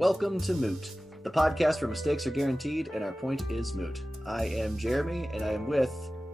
Welcome to Moot, the podcast where mistakes are guaranteed and our point is moot. I am Jeremy and I am with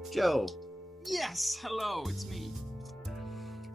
Joe. Yes, hello, it's me.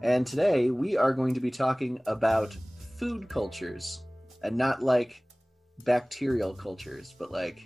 And today we are going to be talking about food cultures and not like bacterial cultures, but like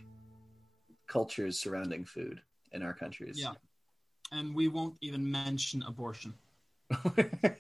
cultures surrounding food in our countries. Yeah. And we won't even mention abortion. I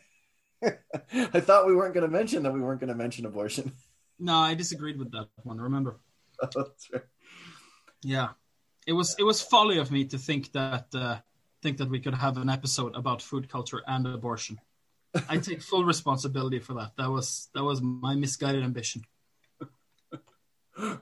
thought we weren't going to mention that we weren't going to mention abortion. No, I disagreed with that one. Remember? Yeah, it was it was folly of me to think that uh, think that we could have an episode about food culture and abortion. I take full responsibility for that. That was that was my misguided ambition. I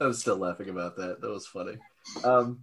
was still laughing about that. That was funny. Um,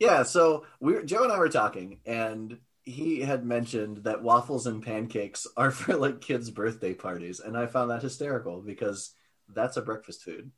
yeah, so we Joe and I were talking, and he had mentioned that waffles and pancakes are for like kids' birthday parties, and I found that hysterical because that's a breakfast food.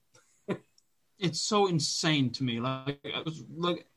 It's so insane to me. Like, was, like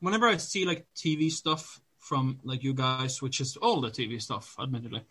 whenever I see like TV stuff from like you guys, which is all the TV stuff, admittedly,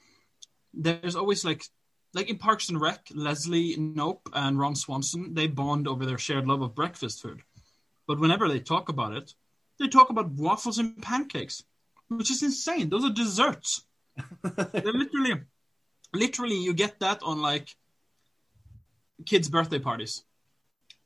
there's always like like in Parks and Rec, Leslie Knope and Ron Swanson, they bond over their shared love of breakfast food. But whenever they talk about it, they talk about waffles and pancakes, which is insane. Those are desserts. They're literally, literally, you get that on like kids' birthday parties.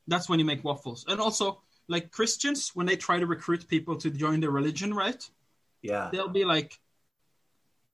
That's when you make waffles. And also, like Christians, when they try to recruit people to join their religion, right? Yeah. They'll be like,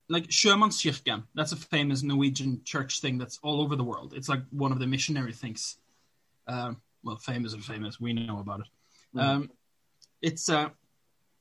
like Sjømannskirken. That's a famous Norwegian church thing that's all over the world. It's like one of the missionary things. Um, well, famous and famous. We know about it. Mhm. Um, it's uh,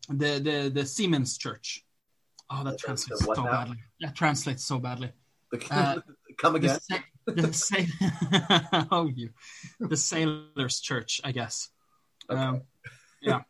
the the the Seamen's Church. Oh, that The- translates so now? badly. That translates so badly. Uh, Come The, again. sa- the sa- oh, you, the Sailors Church, I guess. Okay. Um, yeah.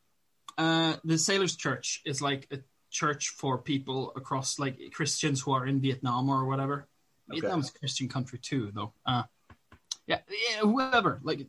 Uh, the Sailors Church is like a church for people across, like Christians who are in Vietnam or whatever. Okay. Vietnam's a Christian country too, though. Uh, yeah, yeah, whoever. Like,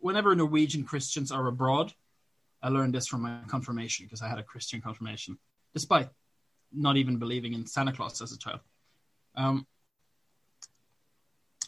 whenever Norwegian Christians are abroad, I learned this from my confirmation because I had a Christian confirmation, despite not even believing in Santa Claus as a child. Um,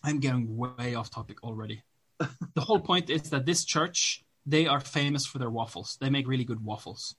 I'm getting way off topic already. the whole point is that this church, they are famous for their waffles. They make really good waffles.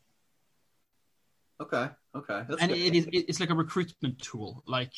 Okay. Okay. That's and good. it is it's like a recruitment tool. Like,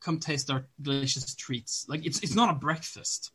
come taste our delicious treats. Like it's it's not a breakfast.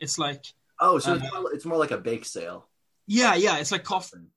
It's like oh, so it's, uh, more, it's more like a bake sale. yeah, yeah, it's like coffee.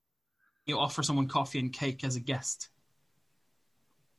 You offer someone coffee and cake as a guest.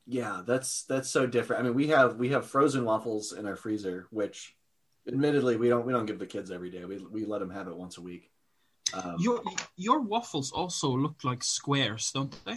Yeah, that's that's so different. I mean, we have we have frozen waffles in our freezer, which, admittedly, we don't we don't give the kids every day. We we let them have it once a week. Um, Your your waffles also look like squares, don't they?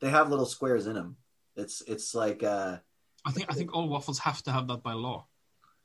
they have little squares in them. It's it's like uh, I think I think all waffles have to have that by law.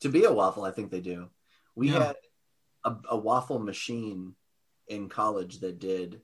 to be a waffle. I think they do. We Yeah. had a, a waffle machine in college that did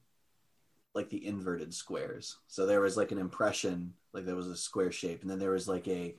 like the inverted squares. So there was like an impression, like there was a square shape, and then there was like a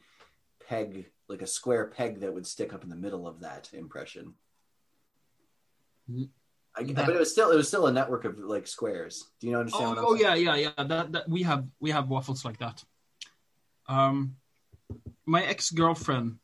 peg, like a square peg that would stick up in the middle of that impression. I, That- but it was still it was still a network of like squares. Do you understand? Oh, what I'm oh yeah, yeah, yeah. That, that we have we have waffles like that. Um, my ex girlfriend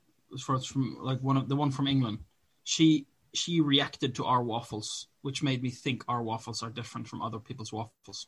from like one of the one from England. She she reacted to our waffles, which made me think our waffles are different from other people's waffles.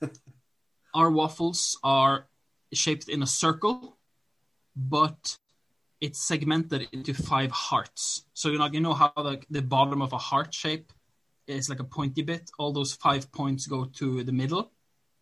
our waffles are shaped in a circle, but it's segmented into five hearts. So you know, you know how like the bottom of a heart shape is like a pointy bit. All those five points go to the middle,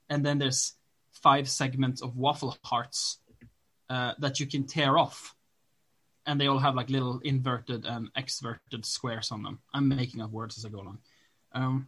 and then there's five segments of waffle hearts uh, that you can tear off, and they all have like little inverted and exverted squares on them. I'm making up words as I go along. Um,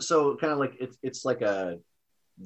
So kind of like it's it's like a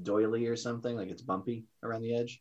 doily or something. Like it's bumpy around the edge.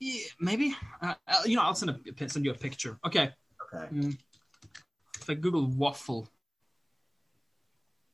yeah, maybe uh, uh, you know I'll send a send you a picture. Okay, Okay. Mm. if I Google waffle.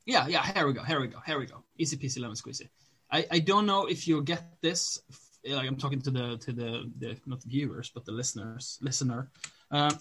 Yeah, yeah, here we go, here we go, here we go. Easy peasy lemon squeezy. I, I don't know if you'll get this. Like I'm talking to the to the, the not the viewers but the listeners listener. Uh,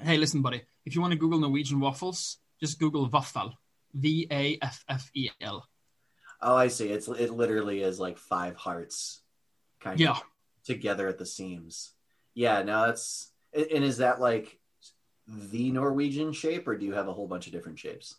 hey, listen, buddy. If you want to Google Norwegian waffles, just Google waffel, V A F F E L. Oh, I see. It's it literally is like five hearts, kind Yeah, of together at the seams. Yeah, no, that's and is that like the Norwegian shape, or do you have a whole bunch of different shapes?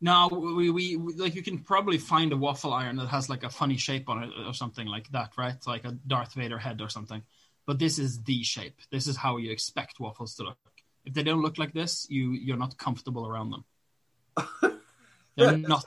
No, we, we, we like you can probably find a waffle iron that has like a funny shape on it or something like that, right? Like a Darth Vader head or something. But this is the shape. This is how you expect waffles to look. If they don't look like this, you you're not comfortable around them. They're not.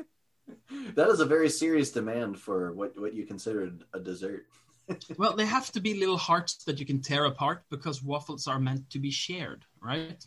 that is a very serious demand for what what you considered a dessert. well, they have to be little hearts that you can tear apart because waffles are meant to be shared, right?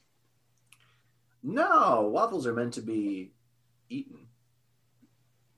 No, waffles are meant to be eaten.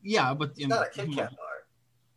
Yeah, but It's not a Kit Kat bar.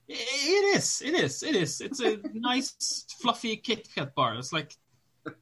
It is. It is. It is. It's a nice, fluffy Kit Kat bar. It's like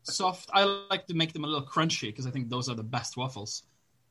soft. I like to make them a little crunchy because I think those are the best waffles.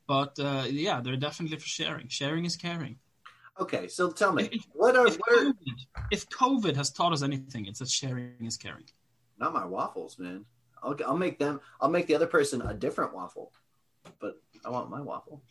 But uh, yeah, they're definitely for sharing. Sharing is caring. Okay, so tell me, If- what are, If COVID, if COVID has taught us anything, it's that sharing is caring. not my waffles, man? I'll I'll make them. I'll make the other person a different waffle, but I want my waffle.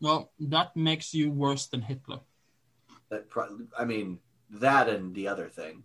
Well, that makes you worse than Hitler. That pro- I mean that and the other thing.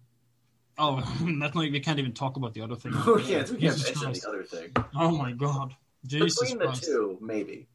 Oh, that's not, we can't even talk about the other thing. we can't. We can't mention the other thing. Oh my God, Jesus Between the Christ! two, maybe.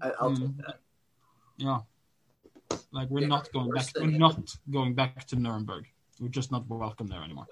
I, I'll Mm. take that. Yeah, like we're Yeah, not going back. We're not going back to Nuremberg. We're just not welcome there anymore.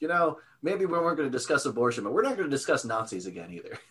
You know, maybe we weren't going to discuss abortion, but we're not going to discuss Nazis again either.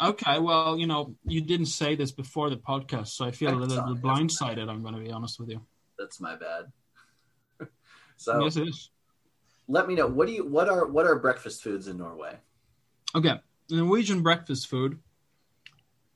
Okay, well, you know, you didn't say this before the podcast, so I feel a little sorry. blindsided. I'm going to be honest with you. That's my bad. so Yes, it is. let me know what do you what are what are breakfast foods in Norway? Okay, the Norwegian breakfast food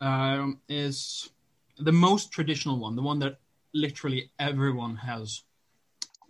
um, is the most traditional one, the one that literally everyone has,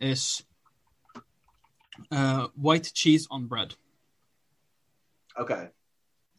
is uh, white cheese on bread. Okay.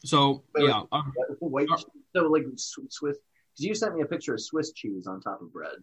So Wait, yeah, uh, Wait, Uh, so like Swiss? Because you sent me a picture of Swiss cheese on top of bread.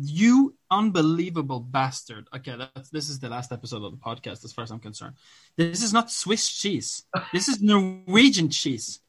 you unbelievable bastard. Okay, that's this is the last episode of the podcast, as far as I'm concerned. This is not Swiss cheese. This is Norwegian cheese.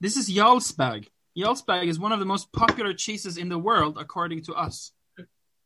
This is Jarlsberg. Jarlsberg is one of the most popular cheeses in the world, according to us.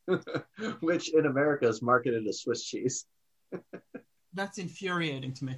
Which in America is marketed as Swiss cheese. That's infuriating to me.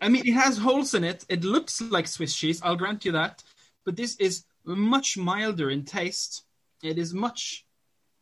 I mean, it has holes in it. It looks like Swiss cheese. I'll grant you that. But this is much milder in taste. It is much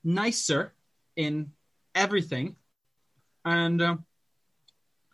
nicer in everything. And uh,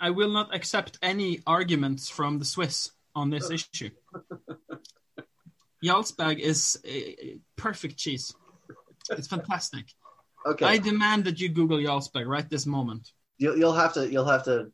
I will not accept any arguments from the Swiss on this issue. Jarlsberg is a perfect cheese. It's fantastic. Okay, I demand that you Google Jarlsberg right this moment. you'll, you'll have to you'll have to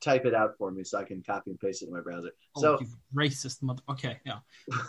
type it out for me so I can copy and paste it in my browser. Oh, So you racist mother. Okay, yeah.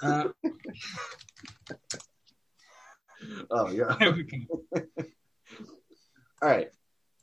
Uh, oh yeah. there we go. All right.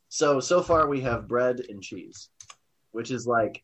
So so far we have bread and cheese, which is like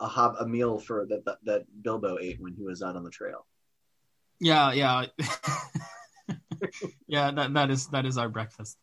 a hob a meal for that, that that Bilbo ate when he was out on the trail. yeah, yeah, yeah. That that is that is our breakfast.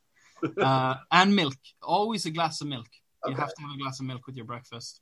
Uh, and milk. Always a glass of milk. You Okay. have to have a glass of milk with your breakfast.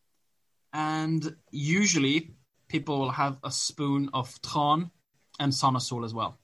And usually people will have a spoon of tran and Sanasol as well.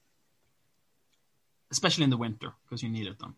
Especially in the winter because you need it then.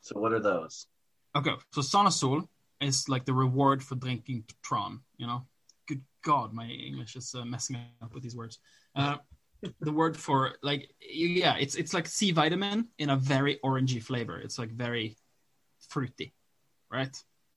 So what are those? Okay, so Sanasol is like the reward for drinking tran. You know, good God, my English is uh, messing up with these words. Uh, the word for like yeah, it's it's like C vitamin in a very orangey flavor. It's like very fruity, right?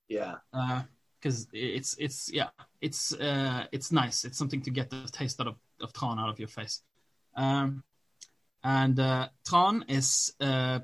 Yeah. Because it's it's yeah, it's uh, it's nice. It's something to get the taste out of of tran out of your face. Um, and uh, tran is uh,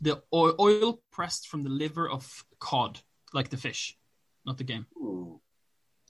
the oil pressed from the liver of cod, like the fish, not the game. Ooh.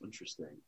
Interesting.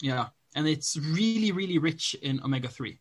Yeah, and it's really, really rich in omega three.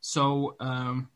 So um,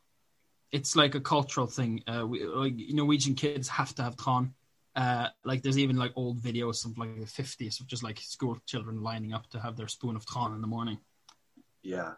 it's like a cultural thing. Uh, we, like Norwegian kids have to have tran. Uh, like there's even like old videos of like the 50s of just like school children lining up to have their spoon of tran in the morning Yeah.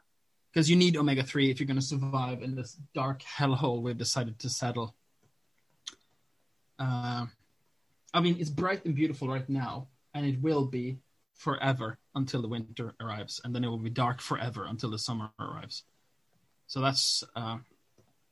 because you need omega three if you're going to survive in this dark hellhole we've decided to settle. Uh, I mean, it's bright and beautiful right now, and it will be forever until the winter arrives, and then it will be dark forever until the summer arrives. So that's uh,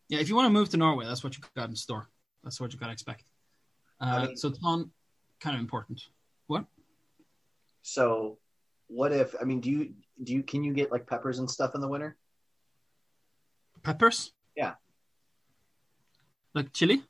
yeah. If you want to move to Norway, that's what you got in store. That's what you got to expect. Uh, I mean- so Ton, kind of important. What? So, what if? I mean, do you do you can you get like peppers and stuff in the winter? Peppers? Yeah. Like chili?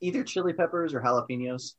Either chili peppers or jalapenos.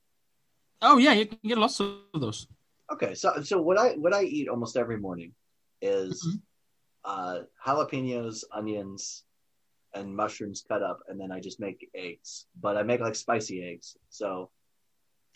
Oh yeah, you can get lots of those. Okay, so so what I what I eat almost every morning is Mhm. uh, jalapenos, onions, and mushrooms cut up, and then I just make eggs. But I make like spicy eggs. So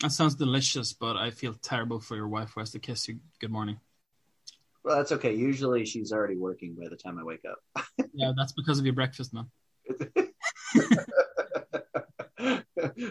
That sounds delicious, but I feel terrible for your wife who has to kiss you good morning. well, that's okay. Usually she's already working by the time I wake up. Yeah, that's because of your breakfast, man.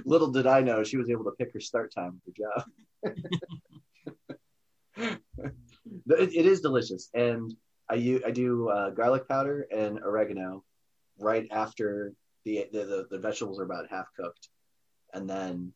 Little did I know she was able to pick her start time for job. it, it is delicious, and I, I do uh, garlic powder and oregano right after the, the the the vegetables are about half cooked, and then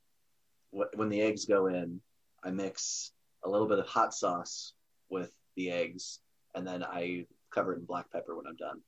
wh- when the eggs go in, I mix a little bit of hot sauce with the eggs, and then I cover it in black pepper when I'm done.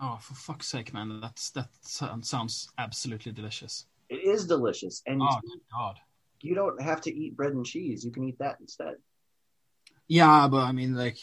Oh, for fuck's sake, man! That's that sounds absolutely delicious. It is delicious, and Oh my god. you don't have to eat bread and cheese. You can eat that instead. Yeah, but I mean, like,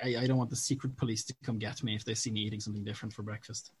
I, I don't want the secret police to come get me if they see me eating something different for breakfast.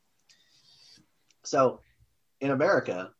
So, in America,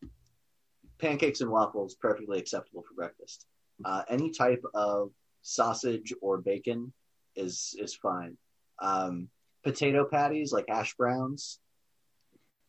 pancakes and waffles perfectly acceptable for breakfast. Uh, any type of sausage or bacon is is fine. Um, potato patties like hash browns.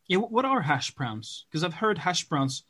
Yeah, what are hash browns? Because I've heard hash browns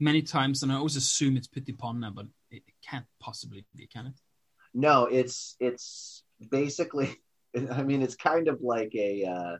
many times, and I always assume it's pytt i panne, but it, it can't possibly be, can it? No, it's it's basically. I mean, it's kind of like a. Uh,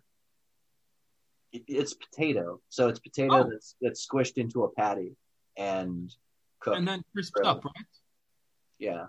it's potato, so it's potato Oh. that's that's squished into a patty and cooked. And then crisped Really? up, right? yeah,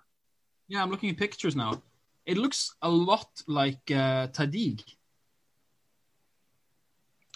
Yeah, I'm looking at pictures now. It looks a lot like uh, tahdig.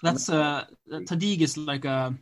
That's uh, tahdig is like a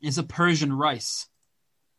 is a Persian rice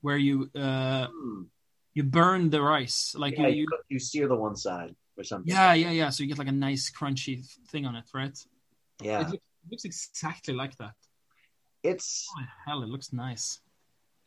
where you uh, Hmm. You burn the rice like yeah, you, you, you cook- you sear the one side or something. yeah yeah yeah. So you get like a nice crunchy thing on it right? Yeah. it, looks, it looks exactly like that. It's oh hell it looks nice.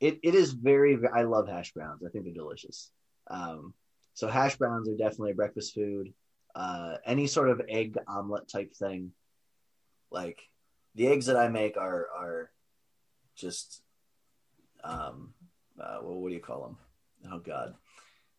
It, it is very i love hash browns. I think they're delicious. Um, so hash browns are definitely a breakfast food. Uh, any sort of egg omelet type thing like the eggs that i make are are just um uh, what, what do you call them oh god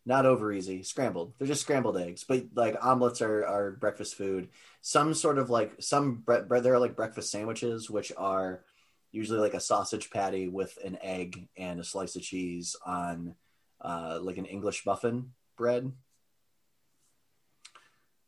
not over easy scrambled they're just scrambled eggs but like omelets are, are breakfast food some sort of like some bre- bre- there are like breakfast sandwiches which are usually like a sausage patty with an egg and a slice of cheese on uh, like an English muffin bread.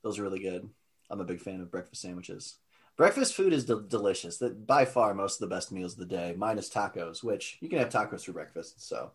Those are really good. I'm a big fan of breakfast sandwiches. Breakfast food is de- delicious. That by far most of the best meals of the day, minus tacos, which you can have tacos for breakfast. So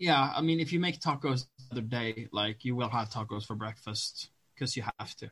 yeah i mean if you make tacos the other day like you will have tacos for breakfast because you have to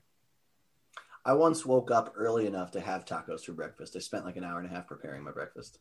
I once woke up early enough to have tacos for breakfast. I spent like an hour and a half preparing my breakfast.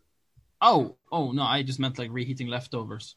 oh oh no i just meant like reheating leftovers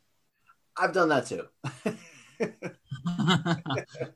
I've done that too.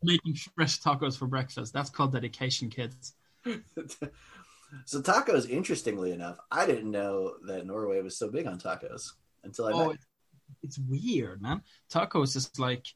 making fresh tacos for breakfast that's called dedication kids so tacos, interestingly enough, I didn't know that Norway was so big on tacos until I oh met. It, it's weird man. Tacos is like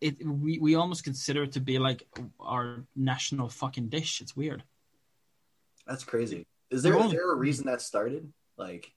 it we, we almost consider it to be like our national fucking dish. It's weird. That's crazy. Is there is there a reason that started? Like,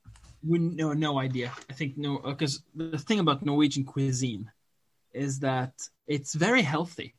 we no no idea. I think no because the thing about norwegian cuisine is that it's very healthy.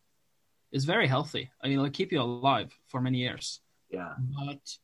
It's very healthy. I mean it'll keep you alive for many years. Yeah, but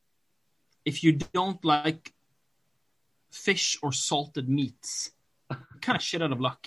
if you don't like fish or salted meats kind of shit out of luck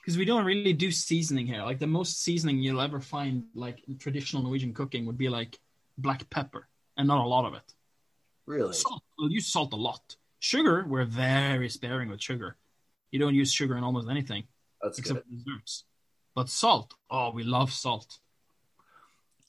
because we don't really do seasoning here like the most seasoning you'll ever find like in traditional norwegian cooking would be like black pepper and not a lot of it really. Salt. We'll use salt a lot. Sugar, we're very sparing with sugar. You don't use sugar in almost anything That's except good. desserts. But salt, oh, we love salt.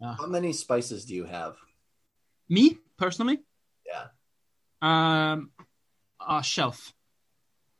How many spices do you have? Me personally, Yeah, um, a shelf.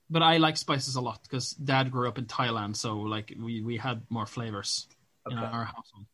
But I like spices a lot because Dad grew up in Thailand, so like we we had more flavors in our household.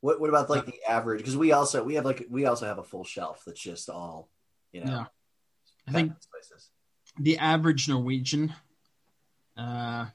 What what about like the average? Because we also we have like we also have a full shelf that's just all you know. Yeah. I think spices. the average Norwegian uh,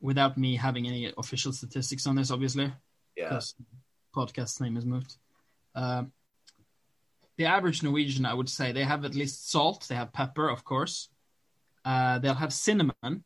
without me having any official statistics on this, obviously, Yeah. because podcast name is Moot. Uh, the average Norwegian, I would say, they have at least salt. They have pepper, of course. Uh, they'll have cinnamon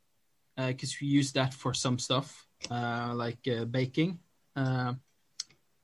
because we use that for some stuff uh, like uh, baking. Uh,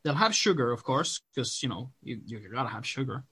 they'll have sugar, of course, because you know you, you gotta have sugar.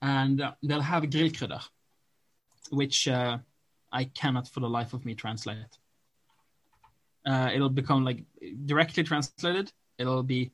And uh, they'll have grillkrydder, which uh, I cannot for the life of me translate. Uh, it'll become like directly translated. It'll be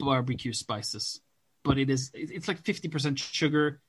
barbecue spices, but it is it's like fifty percent sugar,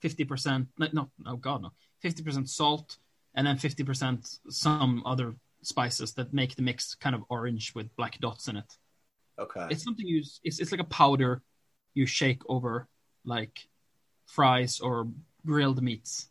fifty percent no, no oh god no fifty percent salt, and then fifty percent some other spices that make the mix kind of orange with black dots in it. Okay. It's something you it's it's like a powder you shake over like fries or grilled meats.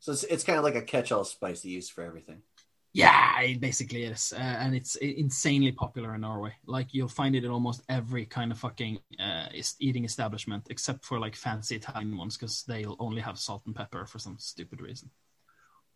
so it's, it's kind of like a catch-all spice you use for everything. Yeah, it basically is, uh, and it's insanely popular in Norway. Like you'll find it in almost every kind of fucking uh, eating establishment, except for like fancy Italian ones, because they'll only have salt and pepper for some stupid reason.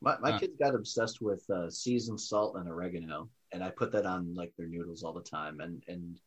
My, my Uh. kids got obsessed with uh, seasoned salt and oregano, and I put that on like their noodles all the time. And and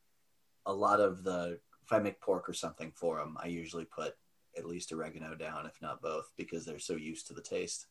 a lot of the if I make pork or something for them, I usually put at least oregano down, if not both, because they're so used to the taste.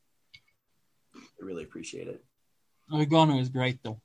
I really appreciate it. Oregano is great though.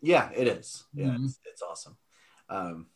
Yeah, it is. Yeah, Mhm. it's, it's awesome. Um,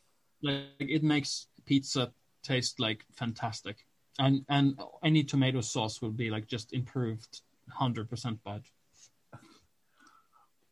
Like it makes pizza taste like fantastic, and and any tomato sauce will be like just improved, hundred percent bad.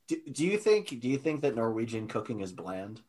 do, do you think do you think that Norwegian cooking is bland?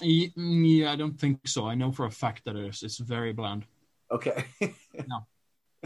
Mm, Yeah, I don't think so. I know for a fact that it is. It's very bland. Okay.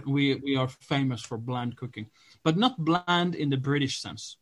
we we are famous for bland cooking, but not bland in the British sense.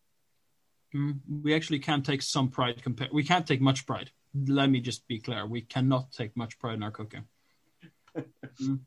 Mm, we actually can take some pride. Compare, we can't take much pride. Let me just be clear: we cannot take much pride in our cooking. Mm.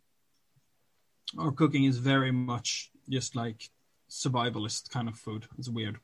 Our cooking is very much just like survivalist kind of food. It's weird.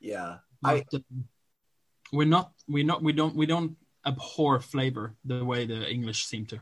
yeah. I But, uh, we're not. We're not. We don't. We don't abhor flavor the way the English seem to.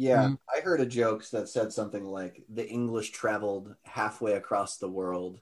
Yeah, Mm. I heard a joke that said something like the English traveled halfway across the world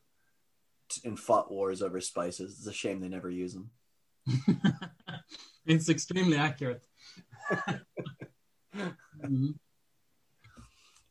and fought wars over spices. It's a shame they never use them. it's extremely accurate. Mhm.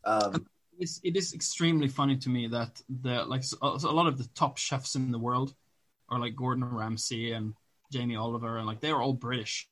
Um, It's, it is extremely funny to me that the like so, so a lot of the top chefs in the world are like Gordon Ramsay and Jamie Oliver and like they're all British,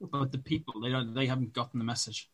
but the people they don't they haven't gotten the message.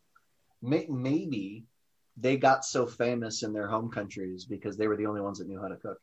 May- maybe they got so famous in their home countries because they were the only ones that knew how to cook.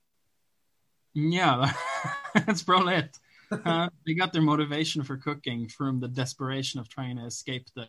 Yeah, that's probably it. Uh, they got their motivation for cooking from the desperation of trying to escape the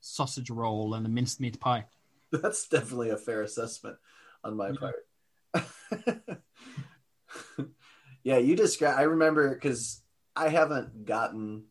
sausage roll and the minced meat pie. That's definitely a fair assessment on my Yeah. part. yeah, you describe. I remember because I haven't gotten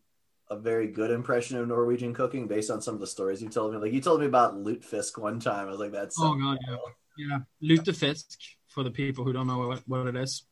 a very good impression of Norwegian cooking based on some of the stories you told me. Like you told me about lutefisk one time. I was like, that's Oh god, yeah, yeah. Lutefisk for the people who don't know what, what it is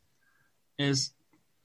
is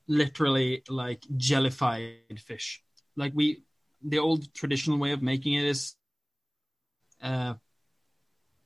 literally like jellified fish. Like we, the old traditional way of making it is, uh,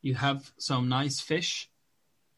you have some nice fish,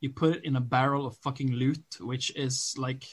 you put it in a barrel of fucking lute, which is like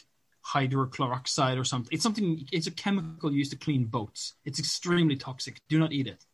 hydrochloroxide or something. It's something. It's a chemical used to clean boats. It's extremely toxic. Do not eat it.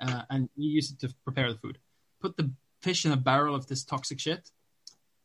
Uh, and you use it to prepare the food. Put the fish in a barrel of this toxic shit.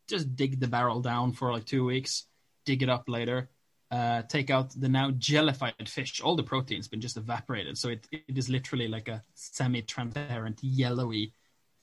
Just dig the barrel down for like two weeks. Dig it up later. Uh, take out the now jellified fish. All the protein's been just evaporated, so it, it is literally like a semi-transparent, yellowy,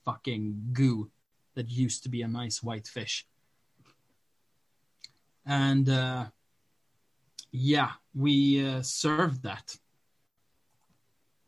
fucking goo that used to be a nice white fish. And uh, yeah, we uh, served that.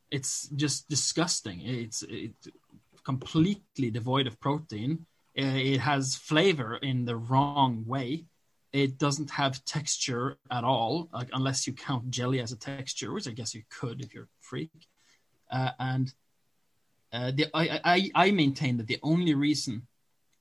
It's just disgusting. It's it, completely devoid of protein. Uh, It has flavor in the wrong way. It doesn't have texture at all, like unless you count jelly as a texture, which I guess you could if you're a freak. Uh, and uh, the, I, I I maintain that the only reason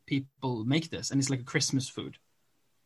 people make this, and it's like a Christmas food,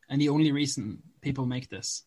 and the only reason people make this,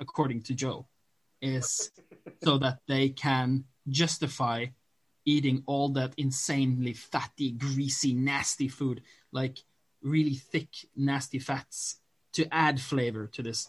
according to Joe, is so that they can justify eating all that insanely fatty, greasy, nasty food. Like really thick, nasty fats to add flavor to this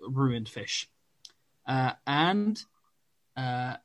ruined fish. Uh, and, uh,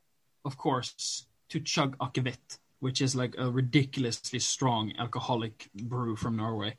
of course, to chug akevitt, which is like a ridiculously strong alcoholic brew from Norway.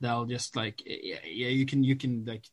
They'll just like, yeah, yeah you can, you can like,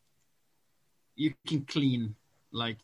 you can clean like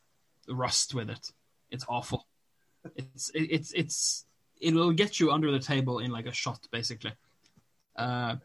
rust with it. It's awful. It's, it, it's, it's, it'll get you under the table in like a shot, basically. Uh,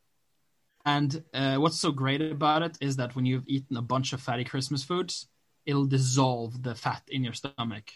and uh, what's so great about it is that when you've eaten a bunch of fatty Christmas foods, it'll dissolve the fat in your stomach,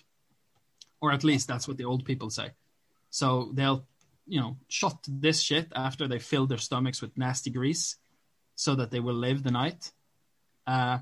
or at least that's what the old people say. So they'll, you know, shot this shit after they fill their stomachs with nasty grease, so that they will live the night. Uh,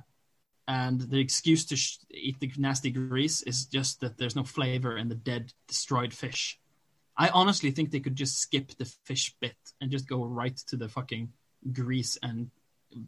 and the excuse to sh- eat the nasty grease is just that there's no flavor in the dead, destroyed fish. I honestly think they could just skip the fish bit and just go right to the fucking grease and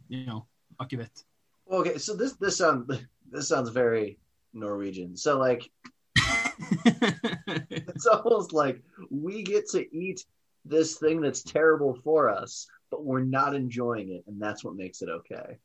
you know akevitt. Okay, so this this sounds this sounds very Norwegian. So like it's almost like we get to eat this thing that's terrible for us, but we're not enjoying it, and that's what makes it okay.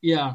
Yeah,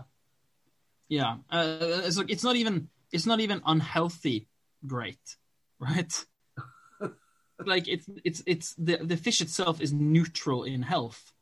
yeah. Uh, it's like it's not even it's not even unhealthy. Great, right? like it's it's it's the the fish itself is neutral in health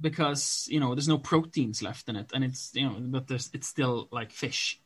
because you know there's no proteins left in it, and it's you know but there's it's still like fish.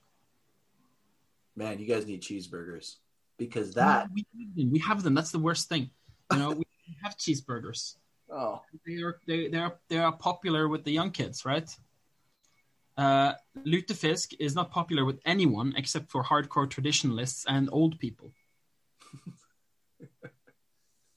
Man, you guys need cheeseburgers because that we, we, we have them. That's the worst thing. You know, we have cheeseburgers. Oh, they are they they are they are popular with the young kids, right? Uh, lutefisk is not popular with anyone except for hardcore traditionalists and old people.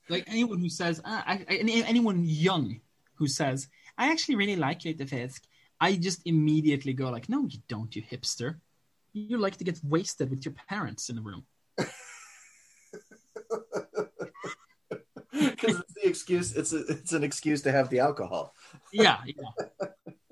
like anyone who says, ah, I, I, anyone young who says, I actually really like lutefisk, I just immediately go like, no, you don't, you hipster. You like to get wasted with your parents in the room. Because it's the excuse. It's a, it's an excuse to have the alcohol. yeah, yeah.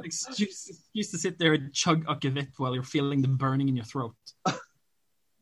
Excuse, excuse to sit there and chug a akevitt while you're feeling the burning in your throat.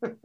the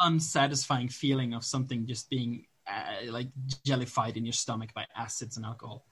unsatisfying feeling of something just being uh, like jellified in your stomach by acids and alcohol.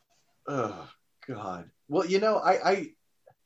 Oh God. Well, you know, I I,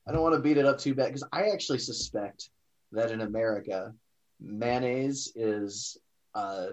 I don't want to beat it up too bad because I actually suspect that in America, mayonnaise is uh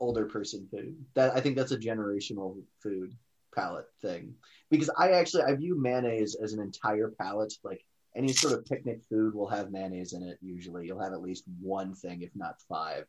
older person food. That I think that's a generational food palate thing. Because I actually I view mayonnaise as an entire palette. Like any sort of picnic food will have mayonnaise in it. Usually, you'll have at least one thing, if not five.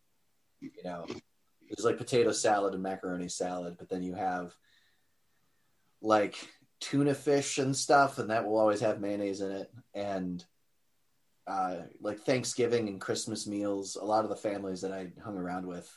You know, there's like potato salad and macaroni salad, but then you have like tuna fish and stuff, and that will always have mayonnaise in it. And uh, like Thanksgiving and Christmas meals, a lot of the families that I hung around with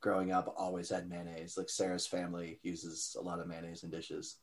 growing up always had mayonnaise. Like Sarah's family uses a lot of mayonnaise in dishes.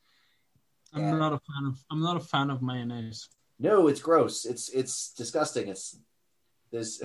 I'm and, not a fan of I'm not a fan of mayonnaise. No, it's gross. It's it's disgusting. It's this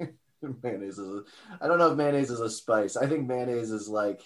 mayonnaise is a, I don't know if mayonnaise is a spice. I think mayonnaise is like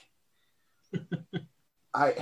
I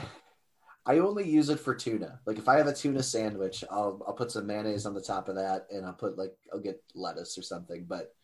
I only use it for tuna. Like if I have a tuna sandwich, I'll I'll put some mayonnaise on the top of that, and I'll put like I'll get lettuce or something. But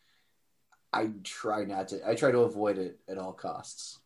I try not to. I try to avoid it at all costs.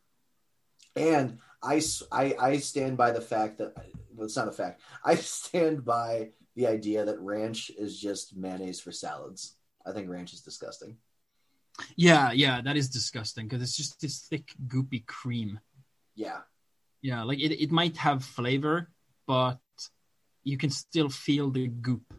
And I I, I stand by the fact that well, it's not a fact. I stand by the idea that ranch is just mayonnaise for salads. I think ranch is disgusting. Yeah, yeah, that is disgusting because it's just this thick, goopy cream. Yeah, yeah, like it, it might have flavor, but you can still feel the goop.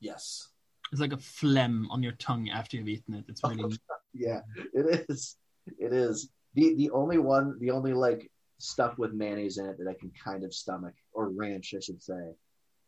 Yes. It's like a phlegm on your tongue after you've eaten it. It's really Yeah, it is. It is. The the only one the only like stuff with mayonnaise in it that I can kind of stomach, or ranch I should say,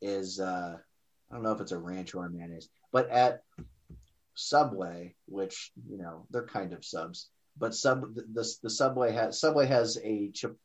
is uh I don't know if it's a ranch or a mayonnaise. But at Subway, which, you know, they're kind of subs, but sub the, the Subway has Subway has a chip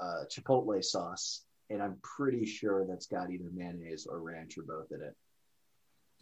uh, chipotle sauce, and I'm pretty sure that's got either mayonnaise or ranch or both in it.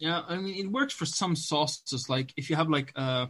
Yeah, I mean it works for some sauces. Like if you have like uh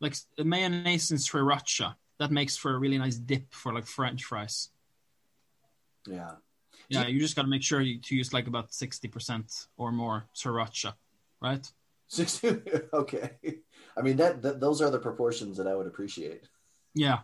like mayonnaise and sriracha, that makes for a really nice dip for like French fries. Yeah. Yeah, you just got to make sure you, to use like about sixty percent or more sriracha, right? Sixty. okay. I mean that, that those are the proportions that I would appreciate. Yeah,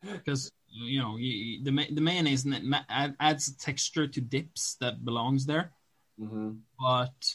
because you know you, the the mayonnaise and it adds texture to dips that belongs there, hmm but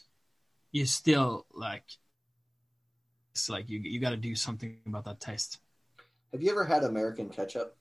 you still like it's like you you got to do something about that taste. Have you ever had American ketchup?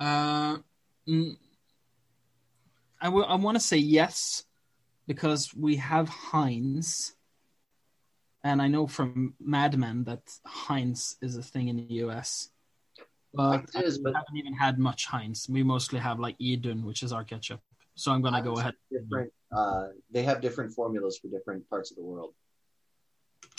Uh, mm, I will- I want to say yes because we have Heinz, and I know from Mad Men that Heinz is a thing in the US. But is, we but- haven't even had much Heinz. We mostly have like Idun, which is our ketchup. So I'm gonna go ahead. Different. Uh, they have different formulas for different parts of the world.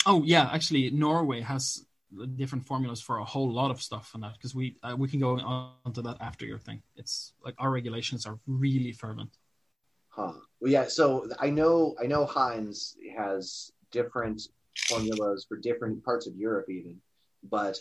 Oh yeah, actually, Norway has different formulas for a whole lot of stuff on that because we uh, we can go on to that after your thing. It's like our regulations are really fervent. Huh. Well, yeah. So I know I know Heinz has different formulas for different parts of Europe, even, but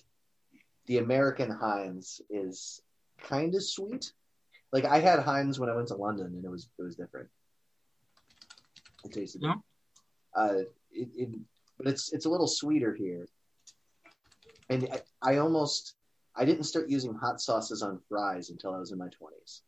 the American Heinz is kind of sweet. Like I had Heinz when I went to London, and it was it was different. It tasted Yeah. Uh, it, it, but it's it's a little sweeter here, and I, I almost I didn't start using hot sauces on fries until I was in my twenties.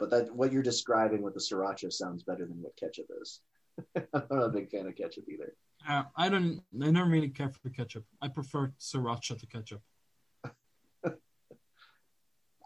But that what you're describing with the sriracha sounds better than what ketchup is. I'm not a big fan of ketchup either. Uh, I don't. I don't really care for ketchup. I prefer sriracha to ketchup.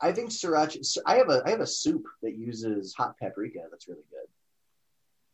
I think sriracha. I have a I have a soup that uses hot paprika. That's really good.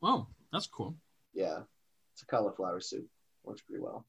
Oh, that's cool. Yeah, it's a cauliflower soup. Works pretty well.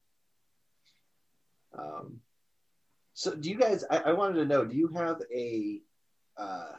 Um, so do you guys? I, I wanted to know. Do you have a uh,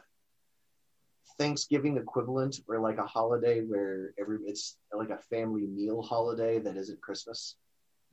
Thanksgiving equivalent or like a holiday where every it's like a family meal holiday that isn't Christmas?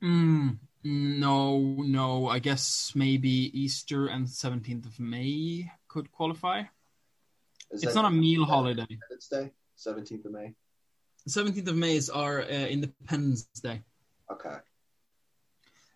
Mm, no, no. I guess maybe Easter and seventeenth of May could qualify. Is It's not a meal holiday. Independence Day, seventeenth of May. Seventeenth of May is our uh, Independence Day. Okay.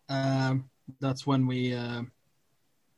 Um, that's when we uh,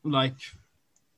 like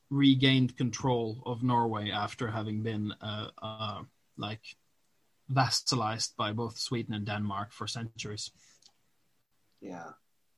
regained control of Norway after having been uh, uh, like vassalized by both Sweden and Denmark for centuries. Yeah.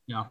Yeah.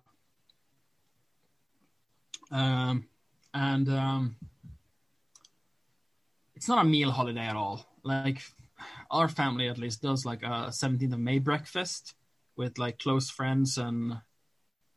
Um, and um, it's not a meal holiday at all. Like our family, at least, does like a 17th of May breakfast with like close friends and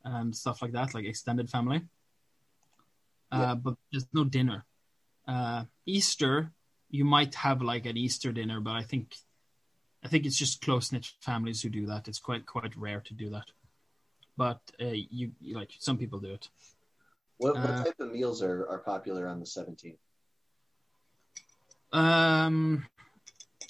and stuff like that, like extended family. Yeah. Uh, but there's no dinner. Uh, Easter, you might have like an Easter dinner, but I think I think it's just close knit families who do that. It's quite quite rare to do that but uh, you, like some people do it. What, what Uh, type of meals are, are popular on the seventeenth? Um,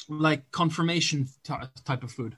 like confirmation t- type of food.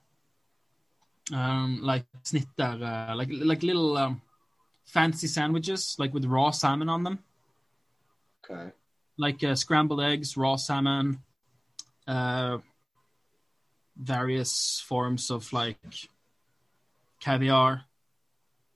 Um, like snitter, uh, like like little um, fancy sandwiches, like with raw salmon on them, Okay. like uh, scrambled eggs, raw salmon, uh, various forms of like caviar.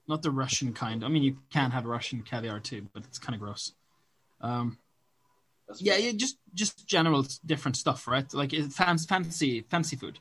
Not the Russian kind. I mean, you can have Russian caviar too, but it's kind of gross. Um, yeah, yeah, just just general different stuff, right? Like fancy, fancy, fancy food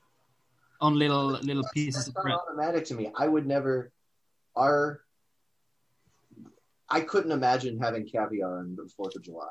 on little little pieces That's of bread. automatic to me. I would never. Our. I couldn't imagine having caviar on the Fourth of July.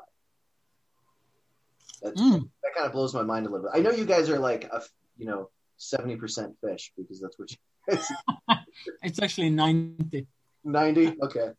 That, Mm. that kind of blows my mind a little bit. I know you guys are like a you know seventy percent fish because that's what you. It's actually ninety. ninety. Okay.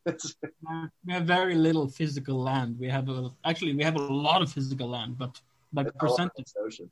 We have very little physical land. We have a, actually we have a lot of physical land, but like percentage, ocean.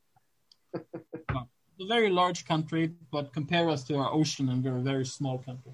a very large country. But compare us to our ocean, and we're a very small country.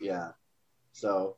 Yeah. So,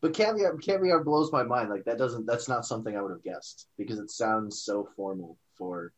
but caviar caviar blows my mind. Like that doesn't. That's not something I would have guessed because it sounds so formal for.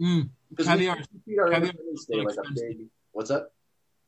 Mm. Caviar- we, we caviar like big. What's up?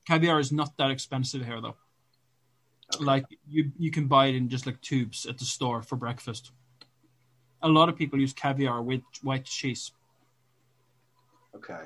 Caviar is not that expensive here, though. Okay. Like you, you can buy it in just like tubes at the store for breakfast. A lot of people use caviar with white cheese. Okay.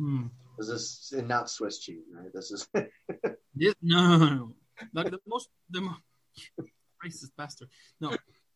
Mm. This is not Swiss cheese, right? This is This, no, no, no. Like the most, the mo- racist bastard. No,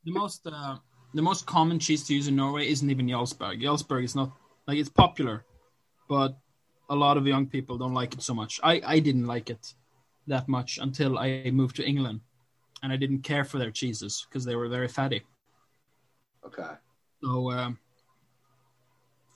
the most, uh, the most common cheese to use in Norway isn't even Jarlsberg. Jarlsberg is not like it's popular, but a lot of young people don't like it so much. I, I didn't like it that much until I moved to England, and I didn't care for their cheeses because they were very fatty. Okay. So um,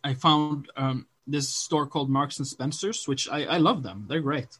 I found um, this store called Marks and Spencers, which I, I love them. They're great,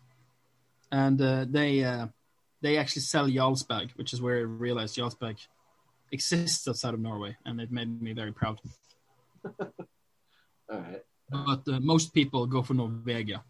and uh, they uh, they actually sell Jarlsberg, which is where I realized Jarlsberg exists outside of Norway, and it made me very proud. All right. But uh, most people go for Norvegia,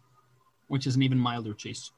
which is an even milder cheese.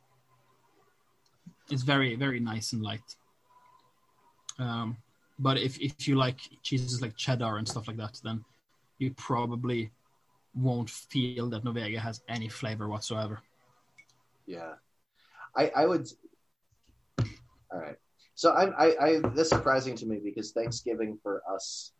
It's very very nice and light. Um, but if if you like cheeses like cheddar and stuff like that, then you probably won't feel that Norvegia has any flavor whatsoever. Yeah. I I would. All right. So I I, I this is surprising to me because Thanksgiving for us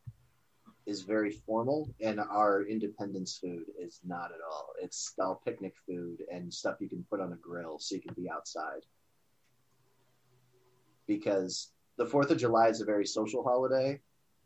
is very formal and our independence food is not at all. It's all picnic food and stuff you can put on a grill so you can be outside. Because the 4th of July is a very social holiday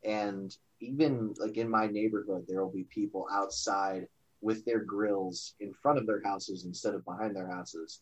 and even like in my neighborhood there will be people outside with their grills in front of their houses instead of behind their houses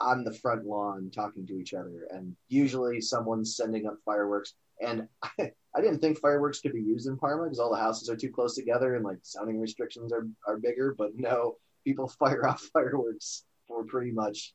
on the front lawn talking to each other and usually someone's sending up fireworks and I, I didn't think fireworks could be used in Parma because all the houses are too close together and like sounding restrictions are, are bigger but no people fire off fireworks for pretty much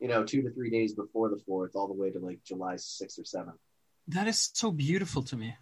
you know two to three days before the fourth all the way to like July 6th or 7th That is so beautiful to me.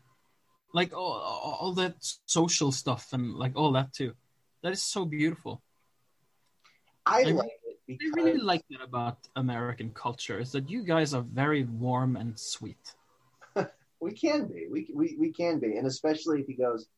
Like all, all that social stuff and like all that too. That is so beautiful. I I like it because I really like that about American culture is that you guys are very warm and sweet. We can be. We, we we can be, and especially if he goes,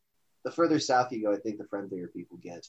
the further south you go, I think the friendlier people get.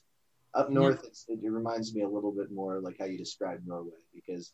Up north, it's, it reminds me a little bit more like how you described Norway, because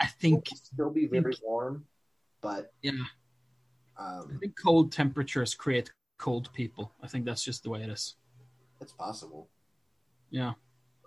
I it think can still be very warm, but yeah, I um, think cold temperatures create cold people. I think that's just the way it is. it's possible. Yeah.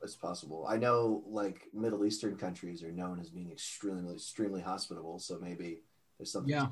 It's possible. I know, like Middle Eastern countries are known as being extremely extremely hospitable, so maybe there's something. Yeah.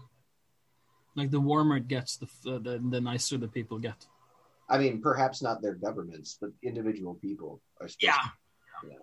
Like the warmer it gets, the the, the nicer the people get. I mean, perhaps not their governments, but individual people are. Yeah. yeah.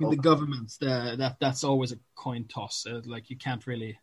With the governments, the, that that's always a coin toss. Uh, like you can't really,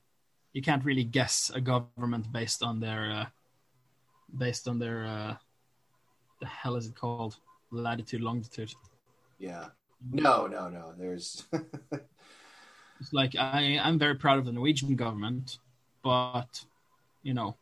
you can't really guess a government based on their, uh, based on their, uh, the hell is it called? Latitude, longitude. Yeah. No, no, no. There's. It's like I, I'm very proud of the Norwegian government, but you know,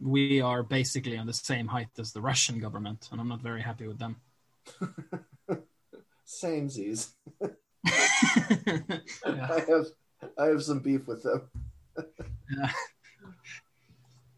we are basically on the same height as the Russian government, and I'm not very happy with them. Samesies. yeah. I have I have some beef with them. Yeah.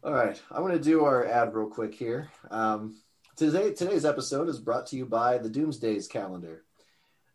All right, I'm going to do our ad real quick here. Um, today today's episode is brought to you by the Doomsdays calendar.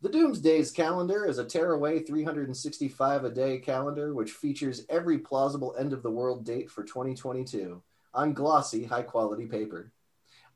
The Doomsdays calendar is a tearaway 365 a day calendar which features every plausible end of the world date for 2022 on glossy, high quality paper.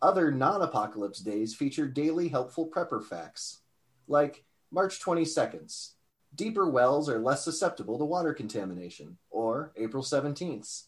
Other non apocalypse days feature daily helpful prepper facts, like March 22nd, deeper wells are less susceptible to water contamination, or April 17th,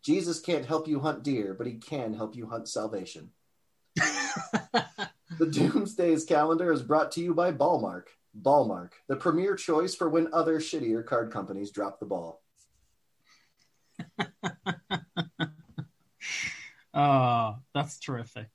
Jesus can't help you hunt deer, but he can help you hunt salvation. The Doomsdays calendar is brought to you by Ballmark. Ballmark, the premier choice for when other shittier card companies drop the ball. oh, that's terrific.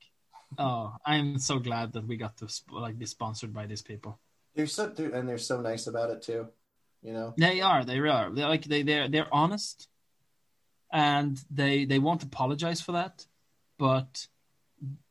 Oh, I'm so glad that we got to like be sponsored by these people. They're so they're, and they're so nice about it too. You know, They are. They are. They're like they they're they're honest, and they they won't apologize for that, but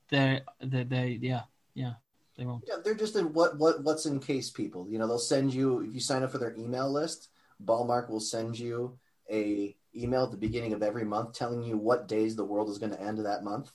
they they they yeah yeah they won't. yeah, they're just in what what what's in case people. You know, they'll send you if you sign up for their email list. Ballmark will send you a email at the beginning of every month telling you what days the world is going to end that month.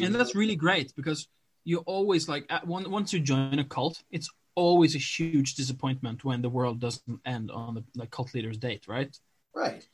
and that's really great because you always like once you join a cult it's always a huge disappointment when the world doesn't end on the like cult leader's date right right.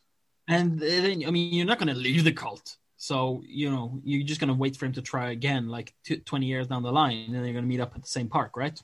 and then i mean you're not going to leave the cult so you know you're just going to wait for him to try again like t- 20 years down the line and then you're going to meet up at the same park right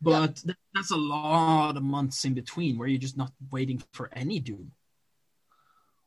but th- that's a lot of months in between where you're just not waiting for any doom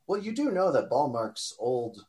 Well, you do know that Ballmark's old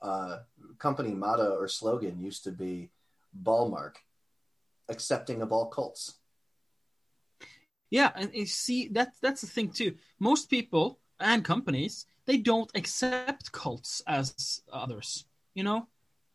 uh, company motto or slogan used to be Ballmark, accepting of all cults. Yeah, and you see that's that's the thing too. Most people and companies they don't accept cults as others. You know,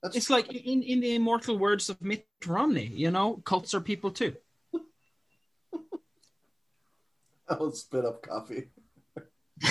That's it's like in in the immortal words of Mitt Romney. You know, cults are people too. I'll spit up coffee.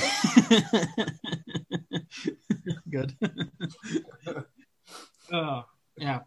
Good. oh, yeah.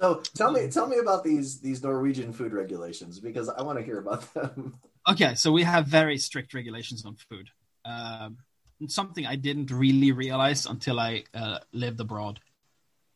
So tell me, tell me about these these Norwegian food regulations because I want to hear about them. Okay, so we have very strict regulations on food. It's something I didn't really realize until I uh, lived abroad.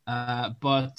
Uh, but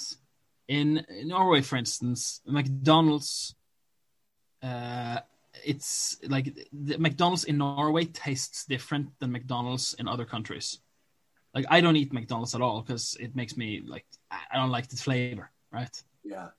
in, in Norway, for instance, McDonald's, uh, it's like the McDonald's in Norway tastes different than McDonald's in other countries. Like I don't eat McDonald's at all because it makes me like I don't like the flavor, right? yeah,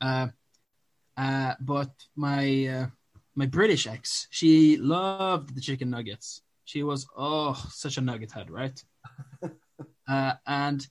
Uh, uh, but my uh, my British ex, she loved the chicken nuggets. She was oh such a nugget head, right? uh, and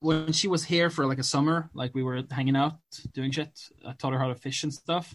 when she was here for like a summer, like we were hanging out doing shit, I taught her how to fish and stuff.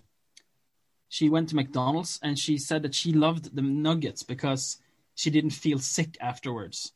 She went to McDonald's and she said that she loved the nuggets because she didn't feel sick afterwards.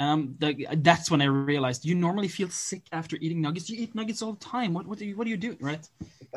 Um, the, that's when I realized you normally feel sick after eating nuggets. You eat nuggets all the time. What what do you what do you do, right?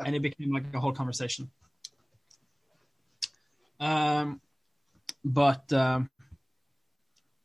And it became like a whole conversation. Um, but um,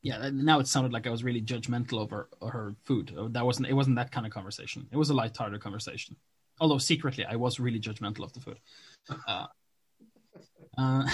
yeah, now it sounded like I was really judgmental over her food. That wasn't it. Wasn't that kind of conversation? It was a light-hearted conversation. Although secretly, I was really judgmental of the food. Uh, uh,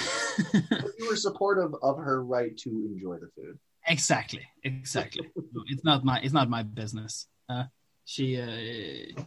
you were supportive of her right to enjoy the food. Exactly, exactly. It's not my it's not my business. Uh, she uh, it,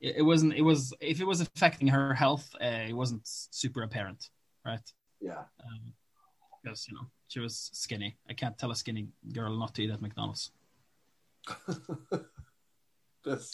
it wasn't it was if it was affecting her health, uh, it wasn't super apparent, right? Yeah, Um, because you know she was skinny. I can't tell a skinny girl not to eat at McDonald's. This-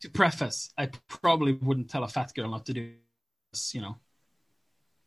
To preface, I probably wouldn't tell a fat girl not to do this. You know,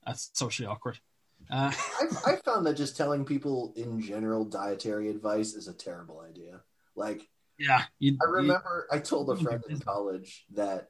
that's socially awkward. Uh, I, I found that just telling people in general dietary advice is a terrible idea. Like yeah, you, I remember I told a friend in college that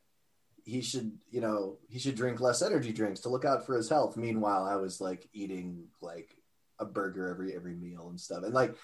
he should, you know, he should drink less energy drinks to look out for his health. Meanwhile, I was like eating like a burger every every meal and stuff. And like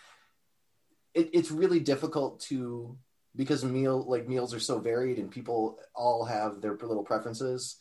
it, it's really difficult to because meal like meals are so varied and people all have their little preferences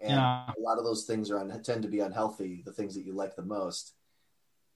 and Yeah. a lot of those things are un- tend to be unhealthy the things that you like the most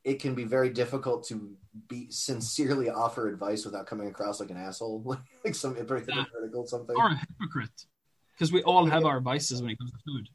it can be very difficult to be sincerely offer advice without coming across like an asshole like some hypocritical something or a hypocrite because we all have our vices when it comes to food.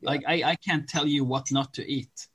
Yeah. Like I, I can't tell you what not to eat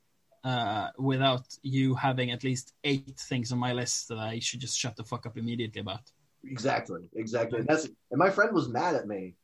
uh, without you having at least eight things on my list that I should just shut the fuck up immediately about. exactly exactly and that's and my friend was mad at me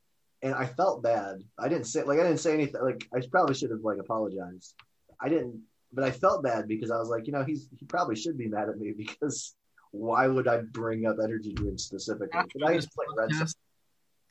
and i felt bad i didn't say like i didn't say anything like i probably should have like apologized i didn't but i felt bad because i was like you know he's he probably should be mad at me because why would i bring up energy drinks specifically After this, podcast,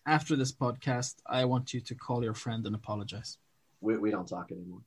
after this podcast, I want you to call your friend and apologize. we, we don't talk anymore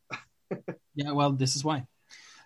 Yeah, well, this is why.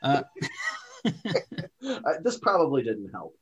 Uh, I, this probably didn't help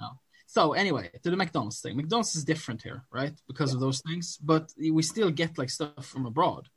No. So anyway, to the McDonald's thing. McDonald's is different here, right? Because of those things, but we still get like stuff from abroad.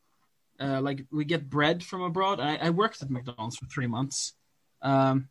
Uh, like we get bread from abroad. I, I worked at McDonald's for three months. Um,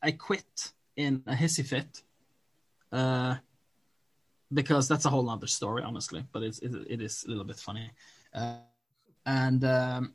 I quit in a hissy fit uh, because that's a whole other story, honestly. But it's it, it is a little bit funny, uh, and um,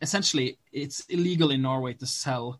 essentially, it's illegal in Norway to sell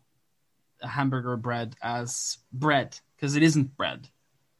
a hamburger bread as bread because it isn't bread.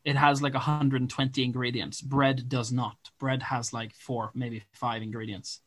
It has like 120 ingredients. Bread does not. Bread has like four, maybe five ingredients.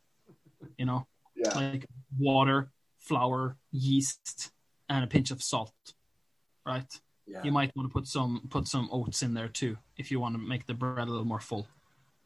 You know, yeah like water, flour, yeast, and a pinch of salt. Right? yeah You might want to put some put some oats in there too if you want to make the bread a little more full.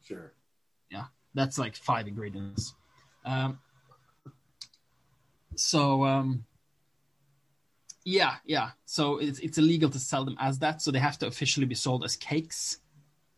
sure Yeah, That's like five ingredients. Um, so um, yeah, yeah. So it's it's illegal to sell them as that. So they have to officially be sold as cakes,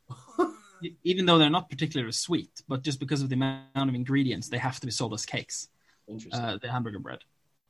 even though they're not particularly sweet. But just because of the amount of ingredients, they have to be sold as cakes. interesting Uh, the hamburger bread.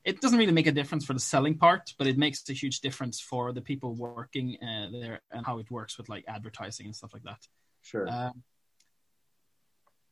It doesn't really make a difference for the selling part, but it makes a huge difference for the people working uh, there and how it works with like advertising and stuff like that. sure Um,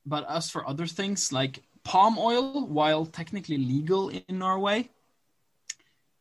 but as for other things like palm oil, while technically legal in Norway,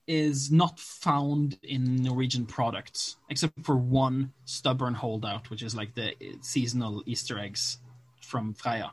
is not found in Norwegian products, except for one stubborn holdout, which is like the seasonal Easter eggs from Freia,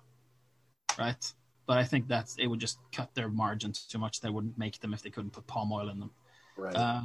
right? But I think that it would just cut their margins too much. They wouldn't make them if they couldn't put palm oil in them. Right. Uh,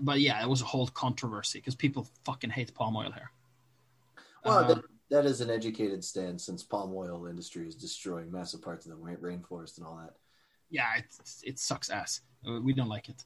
but yeah, it was a whole controversy because people fucking hate palm oil here. well, that, that is an educated stance since palm oil industry is destroying massive parts of the rainforest and all that. Yeah, it, it sucks ass. Uh, We don't like it.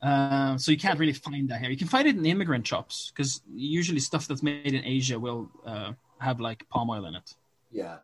Uh, so you can't really find that here. You can find it in immigrant shops because usually stuff that's made in Asia will uh, have like palm oil in it. Yeah.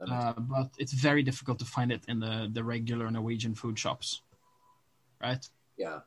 Uh, but it's very difficult to find it in the, the regular Norwegian food shops, right? yeah.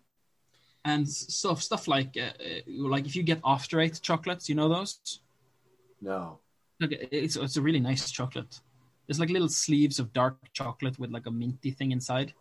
And stuff stuff like uh, uh, like if you get after eight chocolates, you know those. No. Look, it's it's a really nice chocolate. There's like little sleeves of dark chocolate with like a minty thing inside.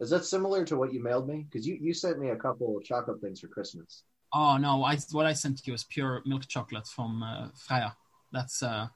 Is that similar to what you mailed me? Because you, you sent me a couple of chocolate things for Christmas. Oh no! I what I sent you was pure milk chocolate from uh, Freia. That's uh,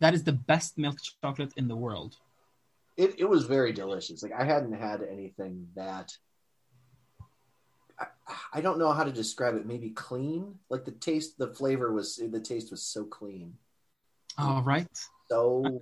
that is the best milk chocolate in the world. It it was very delicious. Like I hadn't had anything that I, I don't know how to describe it. Maybe clean. Like the taste, the flavor was the taste was so clean. Oh right. So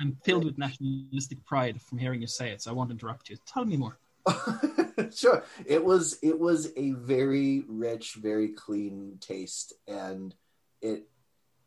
I'm, filled with nationalistic pride from hearing you say it. So I won't interrupt you. Tell me more. sure. It was it was a very rich, very clean taste, and it.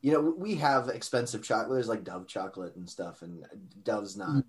You know, we have expensive chocolate, there's like Dove chocolate and stuff, and Dove's not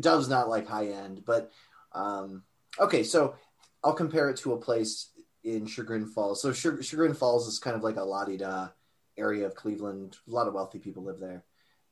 Dove's not like high end, but um, okay. So I'll compare it to a place in Chagrin Falls. So Chag- Chagrin Falls is kind of like a la da area of Cleveland. A lot of wealthy people live there.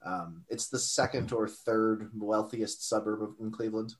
Um, it's the second or third wealthiest suburb of, in Cleveland.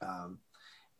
Um,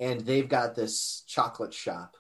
and they've got this chocolate shop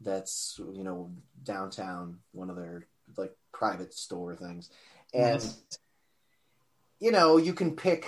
that's you know downtown, one of their like private store things, and you know you can pick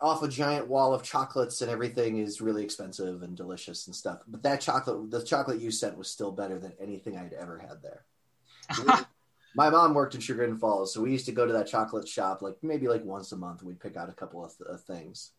off a giant wall of chocolates and everything is really expensive and delicious and stuff. But that chocolate, the chocolate you sent was still better than anything I'd ever had there. My mom worked in Sugar Chagrin Falls, so we used to go to that chocolate shop like maybe like once a month. We'd pick out a couple of, of things,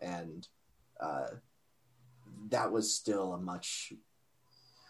and uh, that was still a much.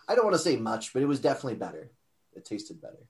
I don't want to say much, but it was definitely better. It tasted better.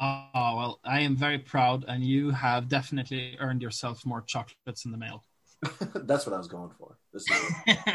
Oh well, I am very proud, and you have definitely earned yourself more chocolates in the mail. That's what I was going for. This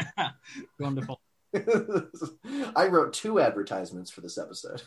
Wonderful. I wrote two advertisements for this episode.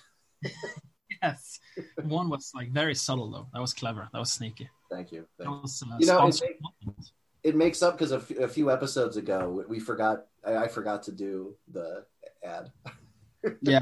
Yes. One was like very subtle though. That was clever. That was sneaky. Thank you. That Thank you. was uh, You know, it- content. It makes up because a, f- a few episodes ago we- forgot. I, I forgot to do the ad. yeah,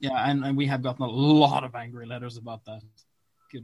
yeah, and, and we have gotten a lot of angry letters about that.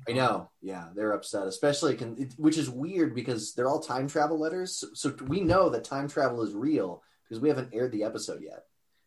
I know. Yeah, they're upset, especially can, it, which is weird because they're all time travel letters. So, so we know that time travel is real because we haven't aired the episode yet.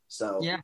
So Yeah.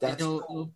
that's it'll, it'll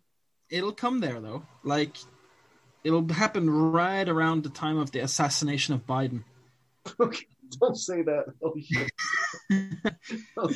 it'll come there though. Like it'll happen right around the time of the assassination of Biden. okay. Don't say that. Oh shit. oh,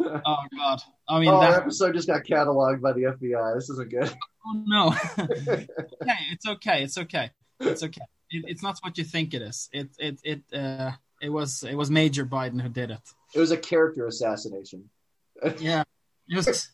Oh God! I mean, our that, episode just got cataloged by the FBI. This isn't good. oh no. okay, it's okay. It's okay. It's okay. It, it's not what you think it is. It it it uh it was it was Major Biden who did it. It was a character assassination. Yeah, it was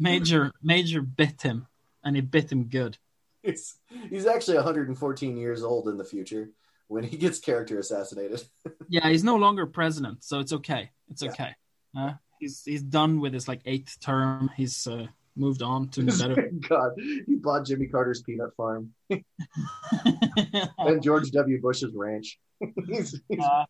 Major Major bit him, and he bit him good. He's, he's actually 114 years old in the future when he gets character assassinated. Yeah, he's no longer president, so it's okay. It's Yeah. okay. Uh, he's he's done with his like eighth term. He's uh, moved on to better. God, he bought Jimmy Carter's peanut farm and George W. Bush's ranch. he's, he's, Uh,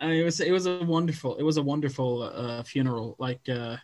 it was it was a wonderful it was a wonderful uh, funeral. Like uh, uh,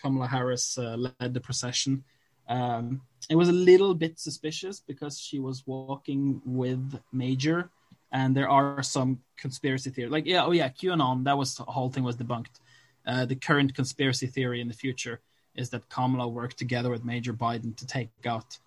Kamala Harris uh, led the procession. Um, it was a little bit suspicious because she was walking with Major, and there are some conspiracy theories. Like yeah, oh yeah, QAnon. That was the whole thing was debunked. Uh, the current conspiracy theory in the future is that Kamala worked together with Major Biden to take out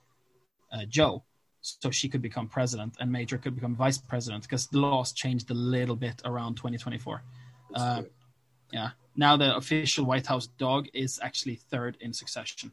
uh, Joe so she could become president and Major could become vice president because the laws changed a little bit around 2024. Uh, yeah. Now the official White House dog is actually third in succession.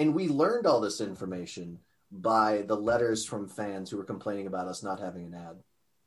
and we learned all this information by the letters from fans who were complaining about us not having an ad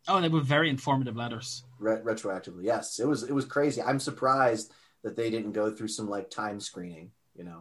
Oh, they were very informative letters. Re- retroactively. Yes, it was it was crazy. I'm surprised that they didn't go through some like time screening. You know.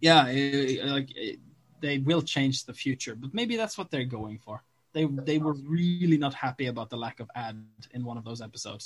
Yeah, it, like it, they will change the future, but maybe that's what they're going for. They they were really not happy about the lack of ad in one of those episodes.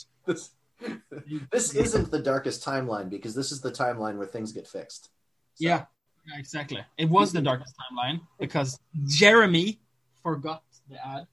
This isn't the darkest timeline because this is the timeline where things get fixed. So, Yeah, yeah, exactly. It was the darkest timeline because Jeremy forgot the ad,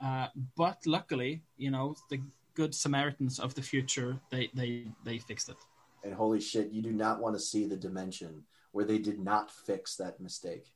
uh, but luckily, you know, the good Samaritans of the future they they they fixed it. And holy shit, you do not want to see the dimension where they did not fix that mistake.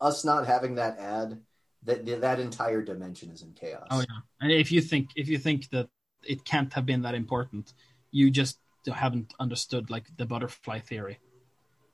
Us not having that ad, that that entire dimension is in chaos. Oh yeah, and if you think if you think that it can't have been that important, you just haven't understood like the butterfly theory.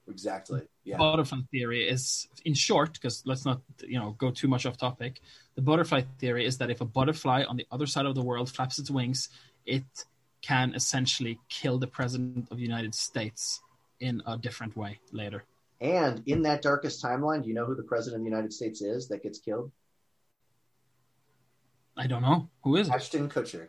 Exactly. Yeah. Butterfly theory is, in short, because let's not you know go too much off topic. The butterfly theory is that if a butterfly on the other side of the world flaps its wings, it can essentially kill the president of the United States in a different way later. And in that darkest timeline, do you know who the president of the United States is that gets killed? I don't know who is it. Ashton Kutcher.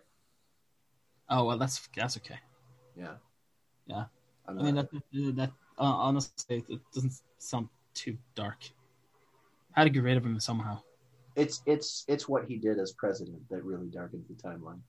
Oh well, that's that's okay. Yeah. Yeah. I mean not- that that uh, honestly it doesn't sound too dark. Had to get rid of him somehow. it's it's it's what he did as president that really darkens the timeline.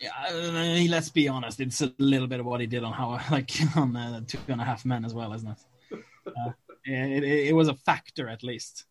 Yeah, I mean, let's be honest. It's a little bit of what he did on how, like, on uh, Two and a Half Men as well, isn't it? Uh, it, it? It was a factor, at least.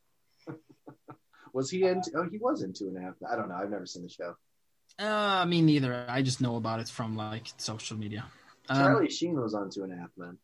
Was he in? Oh, he was in Two and a Half. I don't know. I've never seen the show. Uh, me neither. I just know about it from like social media. Um, Charlie Sheen was on Two and a Half Men.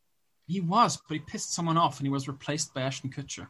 he was, but he pissed someone off, and he was replaced by Ashton Kutcher.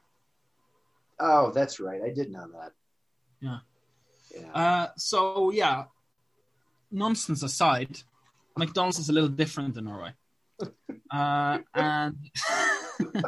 Oh, that's right. I did know that. Yeah. Yeah. Uh, so yeah, nonsense aside, McDonald's is a little different in Norway, uh, and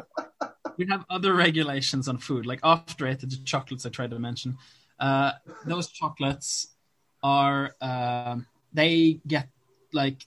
we have other regulations on food, like after it, the chocolates. I tried to mention uh, those chocolates are um, they get like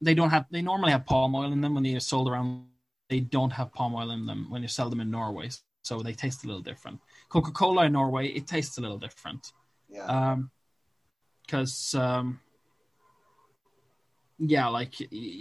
they don't have they normally have palm oil in them when they are sold around. They don't have palm oil in them when you sell them in Norway, so they taste a little different. Coca-Cola in Norway, it tastes a little different yeah. um because um yeah like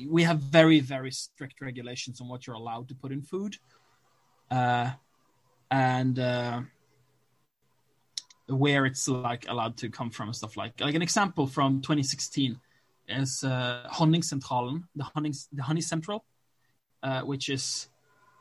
we have very very strict regulations on what you're allowed to put in food uh and uh where it's like allowed to come from and stuff like like an example from 2016 is uh Honningsentralen, the honey the honey central uh which is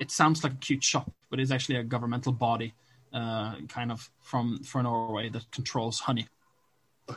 it sounds like a cute shop but it's actually a governmental body uh kind of from for Norway that controls honey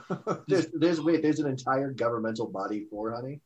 there's there's wait there's an entire governmental body for honey.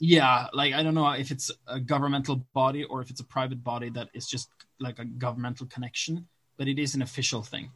Yeah, like I don't know if it's a governmental body or if it's a private body that is just like a governmental connection, but it is an official thing.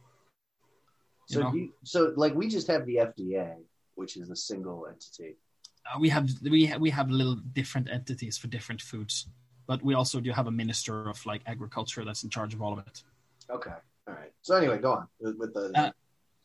You So know? you, so like we just have the FDA, which is a single entity. Uh, we have we ha- we have little different entities for different foods, but we also do have a minister of like agriculture that's in charge of all of it. Okay. All right. So anyway, go on with, with the. Uh,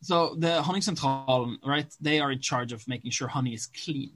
So the Honey Central, right? They are in charge of making sure honey is clean,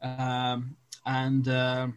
um, and uh,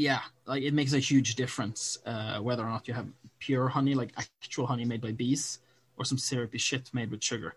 yeah, like it makes a huge difference uh, whether or not you have pure honey, like actual honey made by bees, or some syrupy shit made with sugar.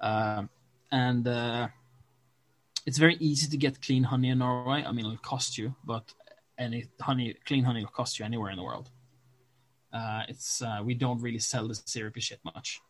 Um and uh, it's very easy to get clean honey in Norway. I mean, it'll cost you, but any honey, clean honey, will cost you anywhere in the world. Uh, it's uh, we don't really sell the syrupy shit much,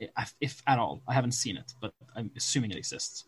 if, if at all. I haven't seen it, but I'm assuming it exists.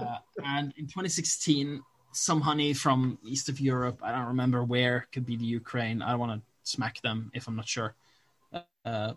uh, and in 2016, some honey from east of Europe, I don't remember where, could be the Ukraine. I want to smack them if I'm not sure. Uh,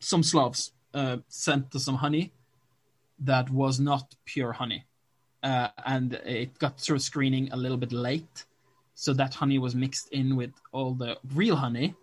some Slavs uh, sent us some honey that was not pure honey, uh, and it got through screening a little bit late. So that honey was mixed in with all the real honey,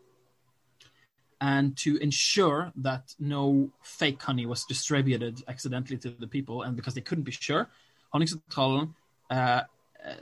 and to ensure that no fake honey was distributed accidentally to the people, and because they couldn't be sure, Honningsentralen uh,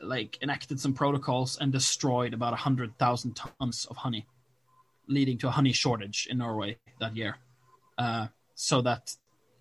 like enacted some protocols and destroyed about hundred thousand tons of honey, leading to a honey shortage in Norway that year, uh, so that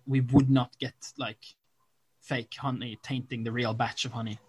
we would not get like fake honey tainting the real batch of honey,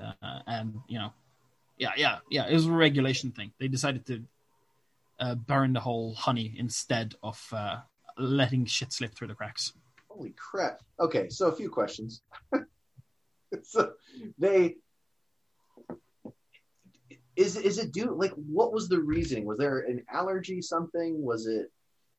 uh, and you know, yeah, yeah, yeah, it was a regulation thing. They decided to uh, burn the whole honey instead of uh, letting shit slip through the cracks. Holy crap. Okay, so a few questions. so they is is it due like what was the reasoning? Was there an allergy something? Was it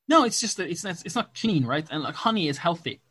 No, it's just that it's not, it's not clean, right? And like honey is healthy.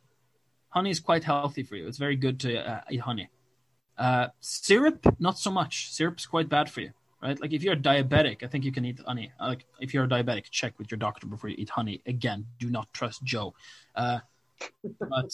Honey is quite healthy for you. It's very good to uh, eat honey. Uh, syrup, not so much. Syrup's quite bad for you, right? Like if you're diabetic, I think you can eat honey. Like if you're a diabetic, check with your doctor before you eat honey. Again, do not trust Joe. Uh, but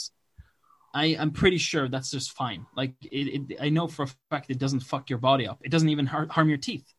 I, I'm pretty sure that's just fine. Like it, it, I know for a fact it doesn't fuck your body up. It doesn't even har- harm your teeth.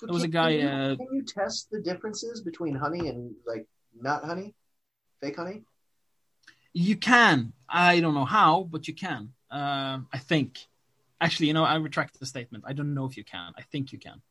But There was a guy, Can you, uh, can you test the differences between honey and like not honey, fake honey? You can. I don't know how, but you can. Uh, I think. Actually, you know, I retract the statement. I don't know if you can. I think you can.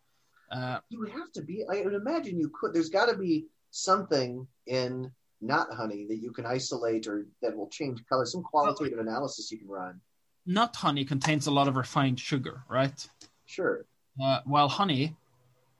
Uh, You would have to be. I would imagine you could. There's got to be something in not honey that you can isolate or that will change color. Some qualitative analysis you can run. nut honey contains a lot of refined sugar, right? Sure. Uh, while honey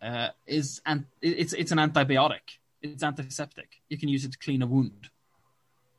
uh, is an it's it's an antibiotic. It's antiseptic. You can use it to clean a wound.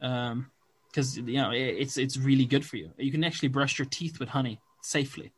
Um, because you know it, it's it's really good for you. You can actually brush your teeth with honey safely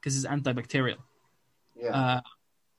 because it's antibacterial. Yeah. uh,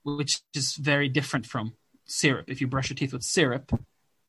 which is very different from syrup. If you brush your teeth with syrup,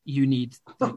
you need like,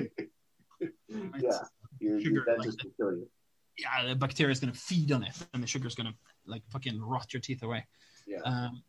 yeah. Your, your sugar like that. will kill you. yeah, the bacteria is going to feed on it, and the sugar is going to like fucking rot your teeth away. Yeah. Um,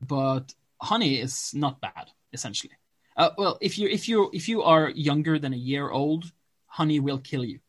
but honey is not bad, essentially. Uh, well, if you if you if you are younger than a year old, honey will kill you.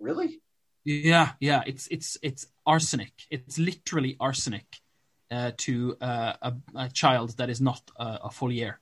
really? Yeah, yeah, it's it's it's arsenic. It's literally arsenic uh, to uh, a, a child that is not uh, a full year.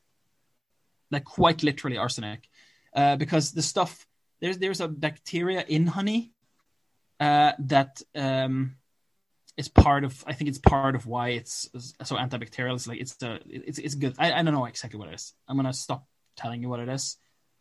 Like quite literally arsenic, uh, because the stuff there's there's a bacteria in honey uh, that um, is part of. I think it's part of why it's so antibacterial. It's like it's a it's it's good. I, I don't know exactly what it is. I'm gonna stop telling you what it is,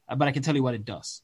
uh, but I can tell you what it does.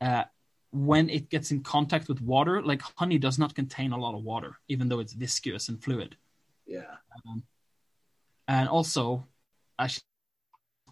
Uh, when it gets in contact with water, like honey does not contain a lot of water, even though it's viscous and fluid. Yeah. And also, I sh-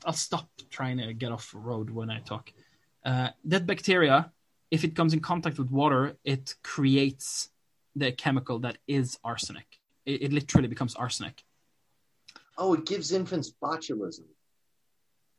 I'll stop trying to get off road when I talk. Uh, that bacteria, if it comes in contact with water, it creates the chemical that is arsenic. It, it literally becomes arsenic. Oh, it gives infants botulism.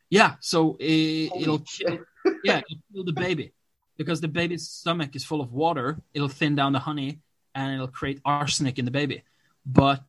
Yeah, so it, it'll shit. yeah, it'll kill the baby because the baby's stomach is full of water. It'll thin down the honey and it'll create arsenic in the baby. But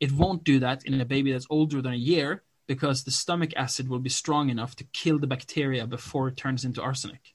it won't do that in a baby that's older than a year because the stomach acid will be strong enough to kill the bacteria before it turns into arsenic.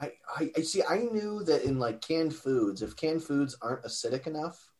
I, I, I see. I knew that in like canned foods, if canned foods aren't acidic enough,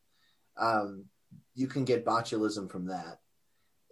um, you can get botulism from that.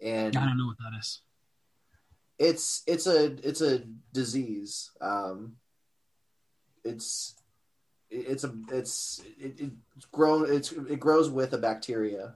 And I don't know what that is. it's it's a it's a disease. Um, it's it's a it's it, it's grown it's it grows with a bacteria,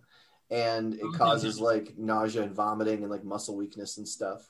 and it causes like nausea and vomiting and like muscle weakness and stuff.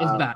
It's Um, bad.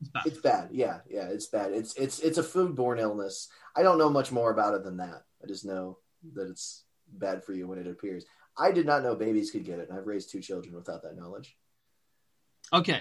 It's bad. It's bad. Yeah, yeah, it's bad. It's it's it's a foodborne illness. I don't know much more about it than that. I just know that it's bad for you when it appears. I did not know babies could get it, and I've raised two children without that knowledge. Okay.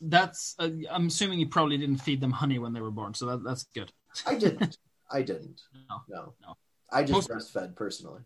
That's. Uh, I'm assuming you probably didn't feed them honey when they were born, so that, that's good. I didn't. I didn't. No, No. no. I just Most- breastfed personally.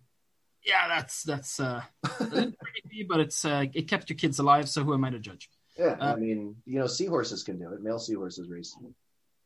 Yeah, that's that's uh, creepy, but it's uh, it kept your kids alive. So who am I to judge? Yeah, Uh, I mean, you know, seahorses can do it. Male seahorses raise.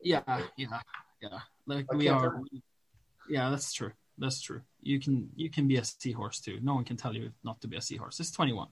Yeah, yeah, yeah. Like we are. tell. Yeah, that's true. That's true. You can you can be a seahorse too. No one can tell you not to be a seahorse. It's 21.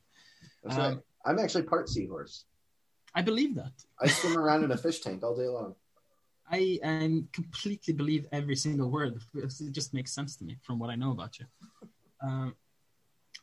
That's Um, right. I'm actually part seahorse. I believe that. I swim around in a fish tank all day long. I um, completely believe every single word. It just makes sense to me from what I know about you. Um,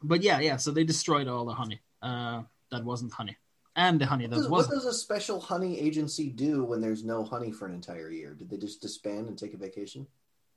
but yeah, yeah. So they destroyed all the honey uh, that wasn't honey, and the honey What that does, was. what does a special honey agency do when there's no honey for an entire year? Did they just disband and take a vacation?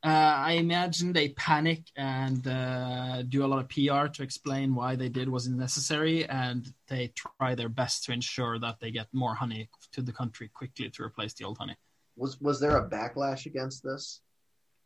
Uh, I imagine they panic and uh, do a lot of PR to explain why they did wasn't necessary, and they try their best to ensure that they get more honey to the country quickly to replace the old honey. Was was there a backlash against this?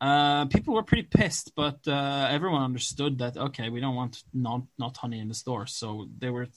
Uh, people were pretty pissed, but uh, everyone understood that. Okay, we don't want not not honey in the store, so they were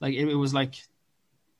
like it, it was like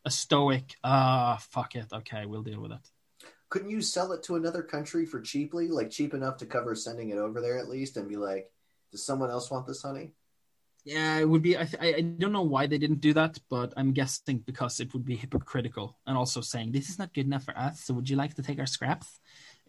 a stoic. Ah, fuck it. Okay, we'll deal with it. Couldn't you sell it to another country for cheaply, like cheap enough to cover sending it over there at least, and be like, does someone else want this honey? Yeah, it would be. I, I don't know why they didn't do that, but I'm guessing because it would be hypocritical and also saying this is not good enough for us. So would you like to take our scraps?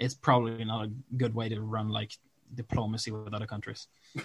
It's probably not a good way to run like diplomacy with other countries.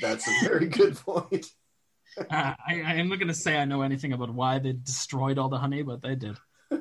That's a very good point. uh, I, I'm not going to say I know anything about why they destroyed all the honey, but they did. oh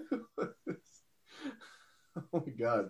my god.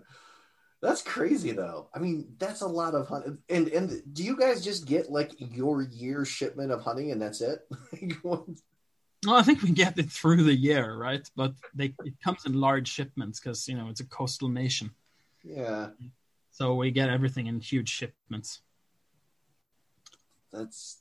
That's crazy though. I mean, that's a lot of honey. And and do you guys just get like your year shipment of honey and that's it? Well, I think we get it through the year, right? But they it comes in large shipments because you know it's a coastal nation. Yeah. So we get everything in huge shipments. That's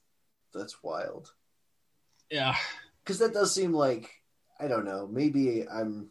that's wild. Yeah. Because that does seem like I don't know. Maybe I'm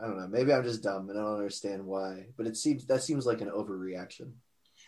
I don't know. Maybe I'm just dumb and I don't understand why. But it seems that seems like an overreaction.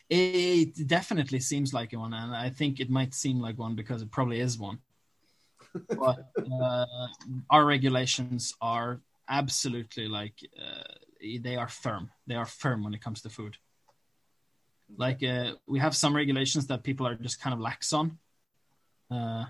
It definitely seems like one, and I think it might seem like one because it probably is one. But uh, our regulations are absolutely like uh, they are firm. They are firm when it comes to food. Like uh, we have some regulations that people are just kind of lax on. Uh,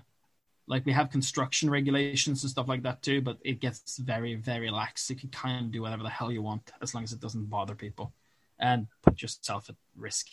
like we have construction regulations and stuff like that too, but it gets very, very lax. You can kind of do whatever the hell you want as long as it doesn't bother people and put yourself at risk.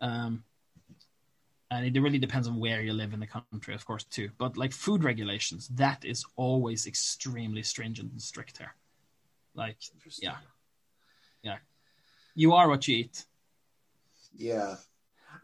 Um, and it really depends on where you live in the country, of course, too. But like food regulations, that is always extremely stringent and strict here. Like, yeah, yeah, you are what you eat. Yeah,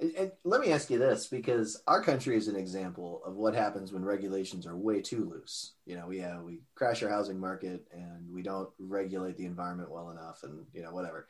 and let me ask you this because our country is an example of what happens when regulations are way too loose. You know, we have, we crash our housing market and we don't regulate the environment well enough and, you know, whatever.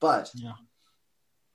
But yeah.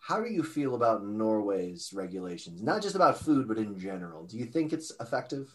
How do you feel about Norway's regulations? Not just about food, but in general. Do you think it's effective?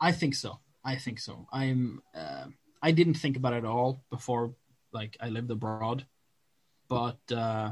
I think so. I think so. I'm, uh, I didn't think about it at all before, like, I lived abroad. But, uh,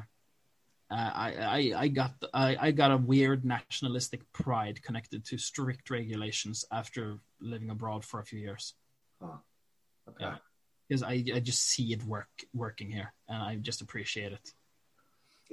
I, I, I got I, I got a weird nationalistic pride connected to strict regulations after living abroad for a few years. Oh, okay. Yeah, because I, I just see it work working here, and I just appreciate it.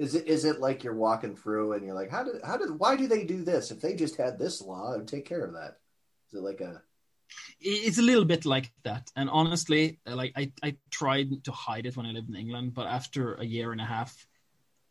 Is it is it like you're walking through and you're like, how did how did why do they do this? If they just had this law, it would take care of that. Is it like a? It's a little bit like that, and honestly, like I I tried to hide it when I lived in England, but after a year and a half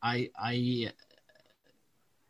I I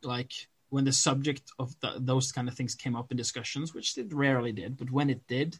like when the subject of the, those kind of things came up in discussions, which it rarely did, but when it did,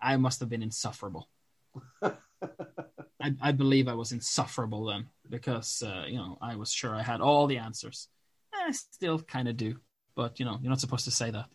I must have been insufferable. I, I, believe I was insufferable then because uh, you know I was sure I had all the answers. I still kind of do, but you know you're not supposed to say that.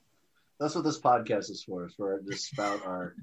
That's what this podcast is for. Is for to spout our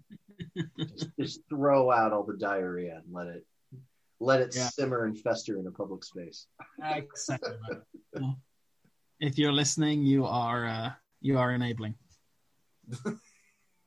just, just throw out all the diarrhea and let it let it yeah. simmer and fester in a public space. Exactly. if you're listening, you are uh, you are enabling.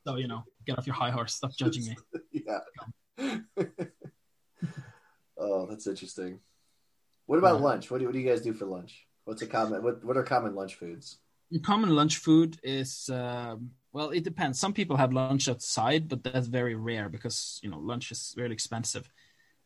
so you know, get off your high horse. Stop judging me. yeah. Oh, that's interesting. What about lunch? What do, what do you guys do for lunch? What's a common? What what are common lunch foods? Common lunch food is uh, well, it depends. Some people have lunch outside, but that's very rare because you know lunch is really expensive.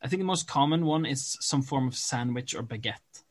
I think the most common one is some form of sandwich or baguette.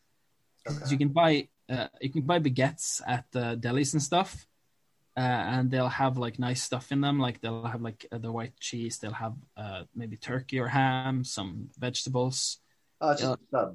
Okay. You can buy uh, you can buy baguettes at uh, delis and stuff, uh, and they'll have like nice stuff in them. Like they'll have like uh, the white cheese. They'll have uh, maybe turkey or ham, some vegetables. Oh, it's just uh,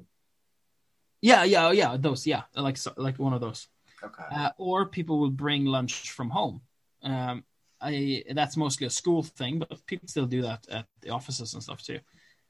Yeah, yeah, yeah. Those, yeah, like so, like one of those. Okay. or people will bring lunch from home. Um, I that's mostly a school thing, but people still do that at the offices and stuff too.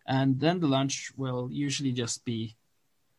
And then the lunch will usually just be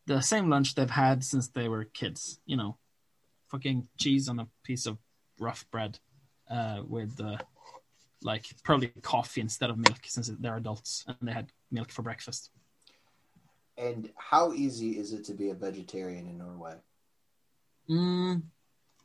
the same lunch they've had since they were kids. You know, fucking cheese on a piece of rough bread uh, with uh, like probably coffee instead of milk since they're adults and they had milk for breakfast. And how easy is it to be a vegetarian in Norway? Mm,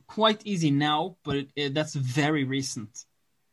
quite easy now, but it, it, that's very recent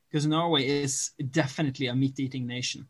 because Norway is definitely a meat eating nation.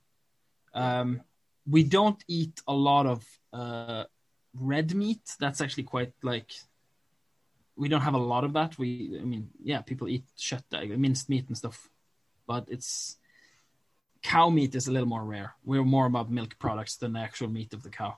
Um, we don't eat a lot of uh, red meat. That's actually quite like we don't have a lot of that. We, I mean, yeah, people eat shut minced meat and stuff, but it's cow meat is a little more rare. We're more about milk products than the actual meat of the cow.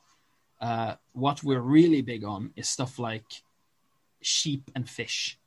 Uh, what we're really big on is stuff like sheep and fish,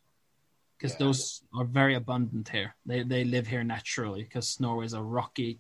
because yeah. those are very abundant here. They they live here naturally because Norway is a rocky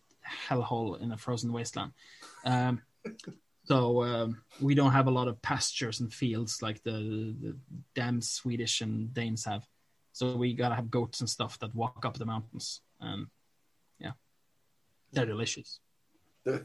hellhole in a frozen wasteland. Um, so um, we don't have a lot of pastures and fields like the, the damn Swedish and Danes have. So we gotta have goats and stuff that walk up the mountains. And yeah, they're delicious.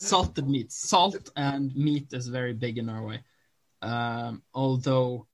Salted meat, salt and meat is very big in Norway. Um, although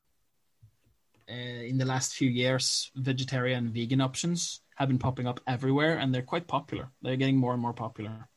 uh, in the last few years, vegetarian and vegan options have been popping up everywhere, and they're quite popular. They're getting more and more popular.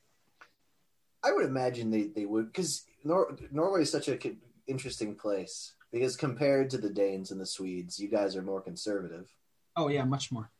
I would imagine they, they would because Nor- Norway is such an interesting place because compared to the Danes and the Swedes, you guys are more conservative. Oh yeah, much more.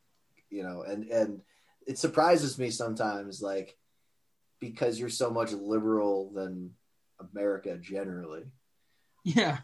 You know, and and it surprises me sometimes, like because you're so much liberal than America generally. Yeah.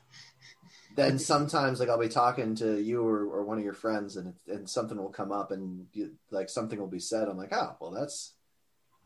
Then sometimes, like I'll be talking to you or, or one of your friends, and and something will come up, and you, like something will be said. I'm like, oh, well, that's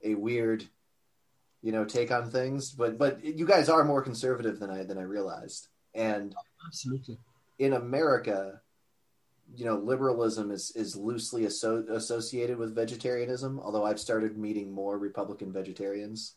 a weird you know take on things but but you guys are more conservative than i than i realized. And absolutely. in america you know liberalism is is loosely asso- associated with vegetarianism although i've started meeting more republican vegetarians.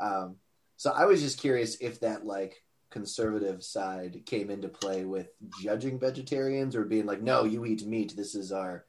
Um, so i was just curious if that like conservative side came into play with judging vegetarians or being like no you eat meat. This is our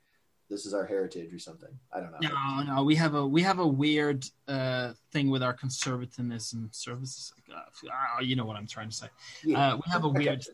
this is our heritage or something. I don't know. No, no, we have a we have a weird uh, thing with our conservatism services. Uh, you know what I'm trying to say. Yeah. Uh, we have a weird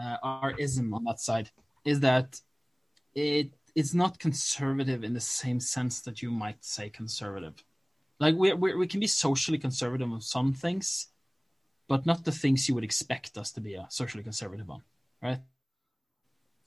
uh, our ism on that side is that it it's not conservative in the same sense that you might say conservative. Like we we we can be socially conservative on some things, but not the things you would expect us to be uh, socially conservative on, right?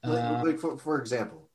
Like, like for, for example,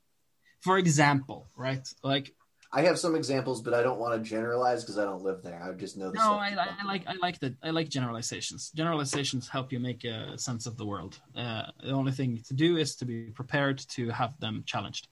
for example, right? Like I have some examples, but I don't want to generalize because I don't live there. I just know. The no, I, I, like I like that. I like generalizations. Generalizations help you make a sense of the world. Uh, the only thing to do is to be prepared to have them challenged.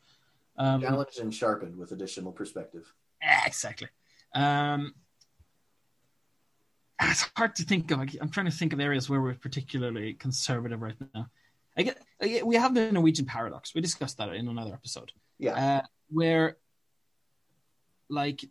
Um, challenged and sharpened with additional perspective. Exactly. Um, it's hard to think of. I'm trying to think of areas where we're particularly conservative right now. I get, I get we have the Norwegian paradox. We discussed that in another episode. Yeah. Uh, where like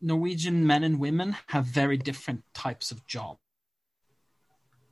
Norwegian men and women have very different types of job.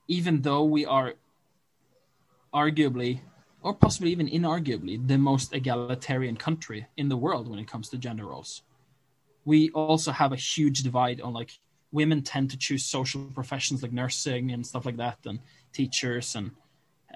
Even though we are arguably, or possibly even inarguably, the most egalitarian country in the world when it comes to gender roles, we also have a huge divide on like women tend to choose social professions like nursing and stuff like that, and teachers and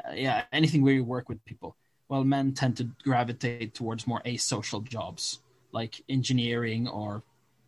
uh, yeah, anything where you work with people Well, men tend to gravitate towards more asocial jobs like engineering or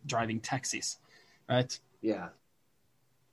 driving taxis, right? Yeah.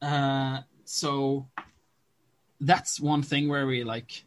Uh, so that's one thing where we like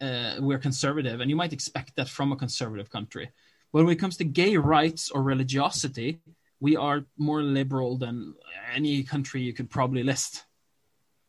uh, we're conservative, and you might expect that from a conservative country. But when it comes to gay rights or religiosity, we are more liberal than any country you could probably list,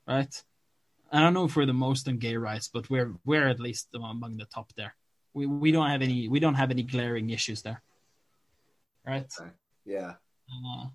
right? I don't know if we're the most on gay rights, but we're we're at least among the top there. We we don't have any we don't have any glaring issues there, right? Yeah. Uh,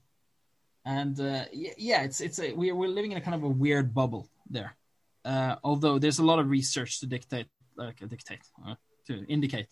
and uh, yeah, it's it's a we're we're living in a kind of a weird bubble there. Uh, although there's a lot of research to dictate, like uh, dictate, uh, to indicate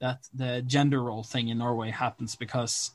that the gender role thing in Norway happens because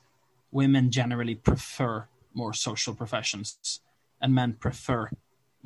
women generally prefer more social professions and men prefer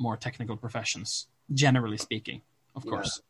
more technical professions, generally speaking, of yeah. course.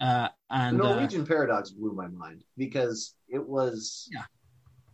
Uh, and the Norwegian uh, paradox blew my mind because it was yeah.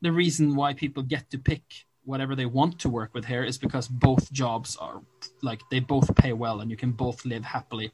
The reason why people get to pick whatever they want to work with here is because both jobs are like they both pay well and you can both live happily.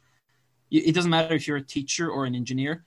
It doesn't matter if you're a teacher or an engineer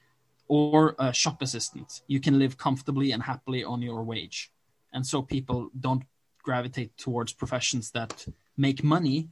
or a shop assistant. You can live comfortably and happily on your wage. And so people don't gravitate towards professions that make money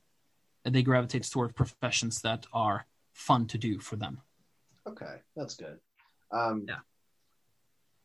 they gravitate toward professions that are fun to do for them. Okay, that's good. Um, yeah.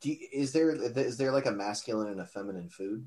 You, is there is there like a masculine and a feminine food?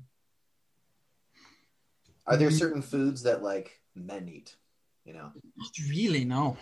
Are there Mhm. certain foods that like men eat? You know, Not really, no.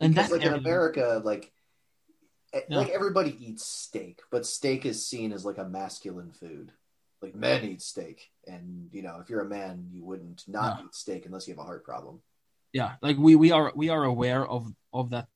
And because that like in America, like like everybody eats steak, but steak is seen as like a masculine food. Like men eat steak, and you know, if you're a man, you wouldn't not Yeah. eat steak unless you have a heart problem. yeah like we we are we are aware of of that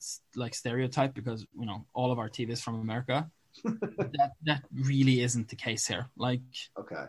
like stereotype because you know all of our tv is from america. That that really isn't the case here. Like Okay,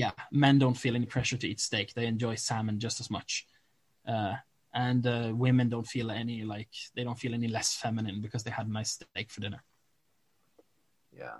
yeah men don't feel any pressure to eat steak. They enjoy salmon just as much. Uh and uh, women don't feel any like they don't feel any less feminine because they had a nice steak for dinner. Yeah.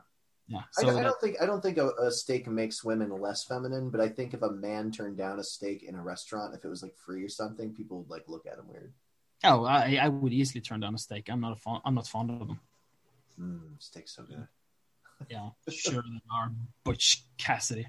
Yeah I, so don't- I don't think I don't think a, a steak makes women less feminine, but I think if a man turned down a steak in a restaurant, if it was like free or something, people would like look at him weird. oh I, I would easily turn down a steak i'm not a fond i'm not fond of them Mm, steak's so good. yeah sure they are butch cassidy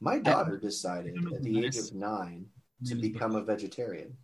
My daughter decided at the age of nine to become a vegetarian.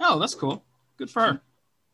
oh that's cool good for her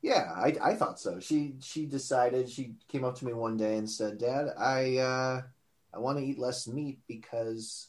Yeah, I, I thought so. She she decided. She came up to me one day and said, "Dad, I uh, I want to eat less meat because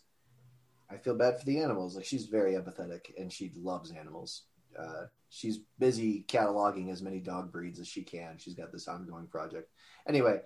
I feel bad for the animals." Like she's very empathetic and she loves animals. Uh, she's busy cataloging as many dog breeds as she can. She's got this ongoing project. Anyway,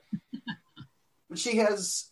she has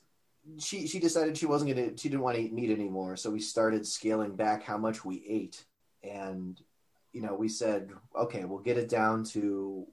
she she decided she wasn't gonna she didn't want to eat meat anymore. So we started scaling back how much we ate and you know, we said, okay, we'll get it down to,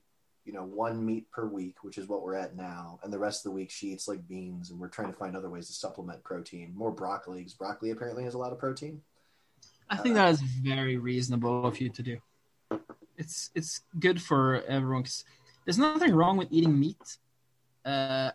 you know, one meat per week, which is what we're at now. And the rest of the week, she eats like beans, and we're trying to find other ways to supplement protein. More broccoli, because broccoli apparently has a lot of protein. I think that is very reasonable of you to do. It's it's good for everyone. 'cause there's nothing wrong with eating meat, uh,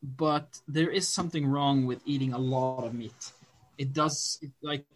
but there is something wrong with eating a lot of meat. It does it, like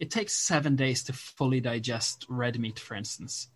it takes seven days to fully digest red meat, for instance.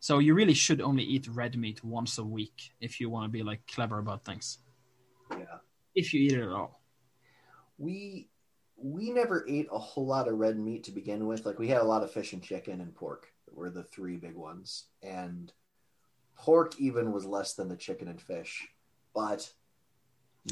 So you really should only eat red meat once a week if you want to be like clever about things. Yeah. If you eat it at all. We we never ate a whole lot of red meat to begin with. Like we had a lot of fish and chicken and pork were the three big ones. And pork even was less than the chicken and fish. But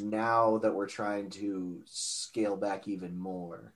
now that we're trying to scale back even more,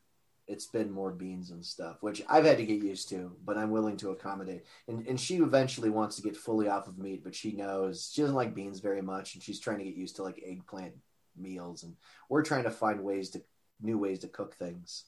it's been more beans and stuff, which I've had to get used to, but I'm willing to accommodate. And and she eventually wants to get fully off of meat, but she knows she doesn't like beans very much, and she's trying to get used to like eggplant meals, and we're trying to find ways to new ways to cook things.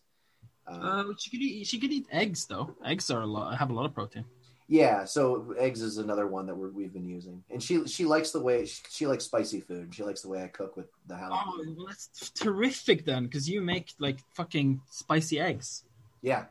Um, Uh, she could eat she could eat eggs though. Eggs are a lot have a lot of protein. Yeah, so eggs is another one that we're, we've been using, and she she likes the way she, she likes spicy food. She likes the way I cook with the Oh, well, that's terrific then, because you make like fucking spicy eggs. Yeah.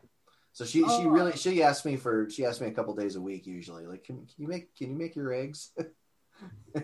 So she she Oh. really she asked me for she asked me a couple days a week usually like can, can you make can you make your eggs?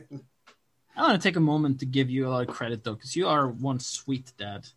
I want to take a moment to give you a lot of credit though, because you are one sweet dad.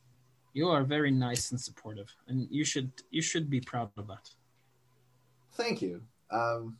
You are very nice and supportive, and you should you should be proud of that. Thank you. Um,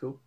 cool.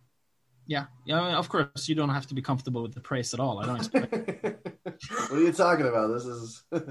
Yeah, yeah. Of course, you don't have to be comfortable with the praise at all. I don't expect. what are you talking about? This is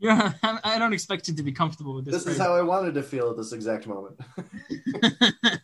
yeah, I don't expect you to be comfortable with this. this is how I wanted to feel at this exact moment.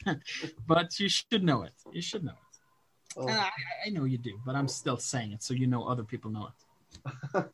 but you should know it. You should know it. Oh, I, I know you do, but I'm still saying it so you know other people know it.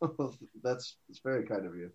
that's it's very kind of you.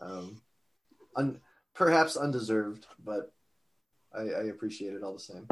um, un, perhaps undeserved, but I, I appreciate it all the same.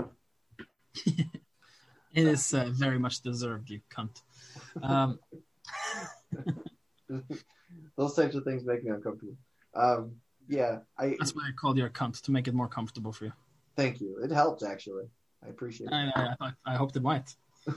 It is uh, very much deserved, you cunt. Um, Those types of things make me uncomfortable. Um, yeah, I that's why I called you a cunt to make it more comfortable for you. thank you. It helped actually. I appreciate it. I, I, I, I hoped it might.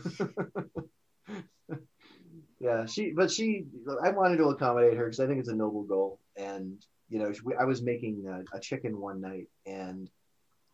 yeah, she, but she, I wanted to accommodate her because I think it's a noble goal. And, you know, I was making a, a chicken one night and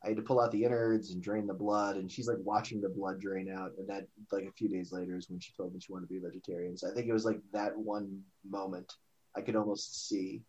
I had to pull out the innards and drain the blood. And she's like watching the blood drain out. And that, like, a few days later is when she told me she wanted to be a vegetarian. So I think it was like that one moment I could almost see,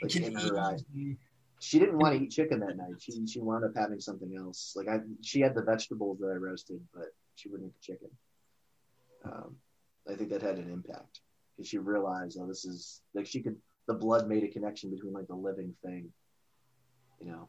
like, in her eyes. She didn't want to eat chicken that night. She she wound up having something else. Like I, she had the vegetables that I roasted, but she wouldn't eat the chicken. Um, I think that had an impact because she realized, oh, this is like she could. The blood made a connection between like the living thing, you know.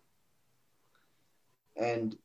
And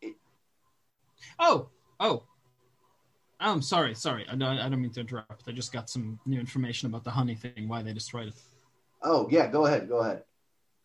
it, Oh, oh. I'm sorry, sorry. I don't, I don't mean to interrupt. I just got some new information about the honey thing, why they destroyed it. Oh yeah, go ahead, go ahead.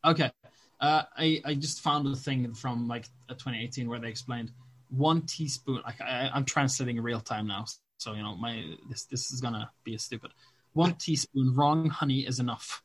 Okay. Uh, I, I just found a thing from like 2018 where they explained one teaspoon. Like I, I'm translating in real time now, so you know my this this is gonna be a stupid. One teaspoon wrong honey is enough.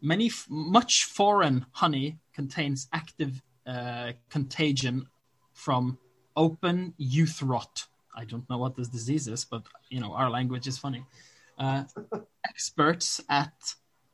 Many much foreign honey contains active uh, contagion from open youth rot. I don't know what this disease is, but you know our language is funny. Uh, experts at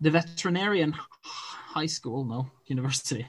the veterinarian high school, no university,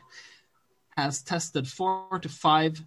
has tested four to five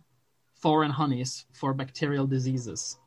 foreign honeys for bacterial diseases.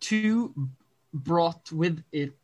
Two brought with it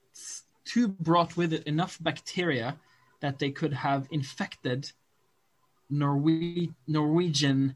two brought with it enough bacteria that they could have infected Norwe- Norwegian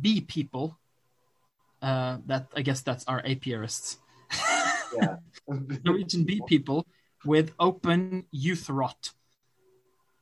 bee people. Uh, that I guess that's our apiarists. Yeah. Norwegian bee people with open youth rot.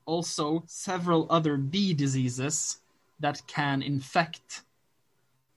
Also, several other bee diseases that can infect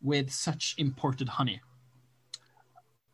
with such imported honey.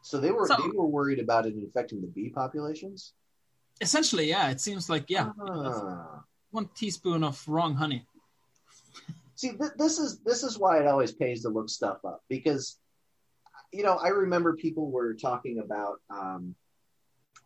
So they were So- they were worried about it infecting the bee populations. Essentially, yeah, it seems like yeah, Ah. one teaspoon of wrong honey. See, th- this is this is why it always pays to look stuff up because, you know, I remember people were talking about um,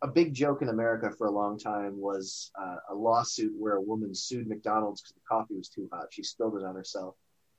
a big joke in America for a long time was uh, a lawsuit where a woman sued McDonald's because the coffee was too hot. She spilled it on herself,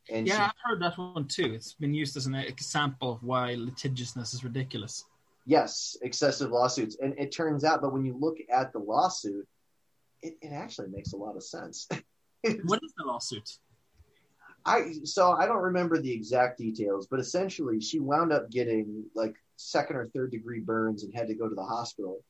and Yeah, she, I've heard that one too. It's been used as an example of why litigiousness is ridiculous. yes, excessive lawsuits. And it turns out, but when you look at the lawsuit, it, it actually makes a lot of sense. What is the lawsuit? I so I don't remember the exact details, but essentially she wound up getting like second or third degree burns and had to go to the hospital.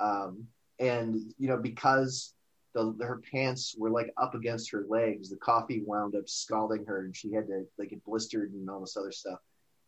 Um, and you know because the her pants were like up against her legs, the coffee wound up scalding her, and she had to like get blistered and all this other stuff,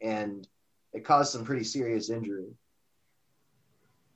and it caused some pretty serious injury.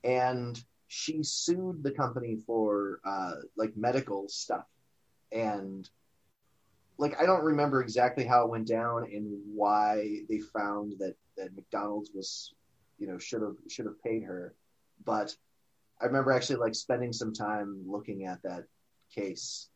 And she sued the company for uh, like medical stuff, and like I don't remember exactly how it went down and why they found that that McDonald's was, you know, should have should have paid her, but I remember actually like spending some time looking at that case.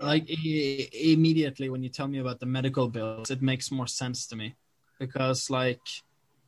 Like i- immediately when you tell me about the medical bills, it makes more sense to me because like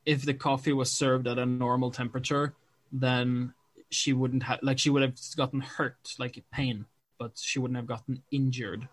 if the coffee was served at a normal temperature, then she wouldn't have like she would have gotten hurt, like pain, but she wouldn't have gotten injured.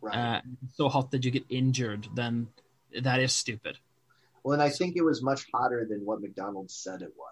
Right. Uh, so hot that you get injured, then that is stupid. well, and I think it was much hotter than what McDonald's said it was.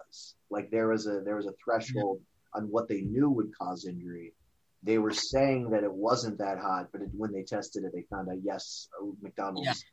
Like there was a there was a threshold on what they knew would cause injury. They were saying that it wasn't that hot, but it, when they tested it, they found out yes, McDonald's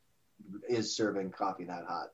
is serving coffee that hot.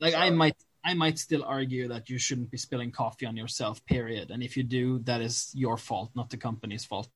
Like I might I might still argue that you shouldn't be spilling coffee on yourself, period. And if you do, that is your fault, not the company's fault.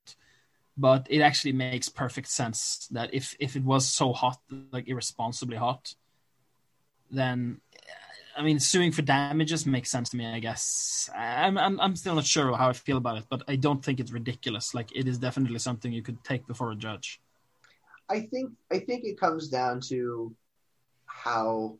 But it actually makes perfect sense that if if it was so hot, like irresponsibly hot, then I mean suing for damages makes sense to me, I guess. I'm I'm I'm still not sure how I feel about it, but I don't think it's ridiculous. Like it is definitely something you could take before a judge. I think I think it comes down to how,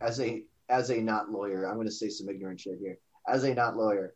as a as a not lawyer, I'm going to say some ignorant shit here. As a not lawyer,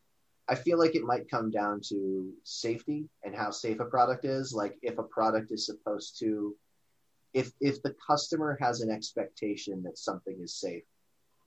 I feel like it might come down to safety and how safe a product is. Like if a product is supposed to, if if the customer has an expectation that something is safe,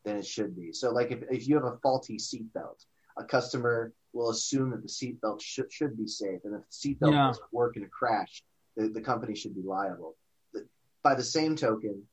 then it should be. So like if if you have a faulty seatbelt, a customer will assume that the seatbelt should should be safe, and if the seatbelt Yeah. doesn't work in a crash, the, the company should be liable. The- By the same token,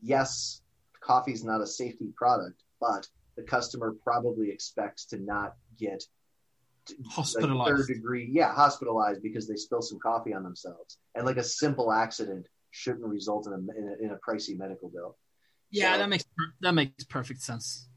yes, coffee is not a safety product, but the customer probably expects to not get t- like Hospitalized. third degree, yeah, hospitalized because they spill some coffee on themselves, and like a simple accident shouldn't result in a in a, in a pricey medical bill. Yeah, So- that makes that makes perfect sense.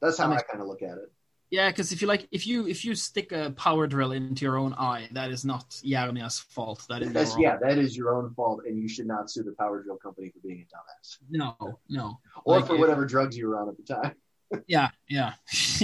That's how That I kind of look at it. Yeah, because if you like, if you if you stick a power drill into your own eye, that is not Jernia's fault. That is That's, yeah, that is your own fault, and you should not sue the power drill company for being a dumbass No, no. or Like, for if- whatever drugs you were on at the time. Yeah, yeah.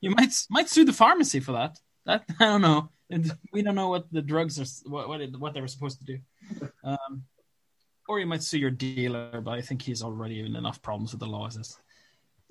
you might might sue the pharmacy for that. That I don't know. We don't know what the drugs are, what what, what they were supposed to do. Um, or you might sue your dealer, but I think he's already in enough problems with the law as.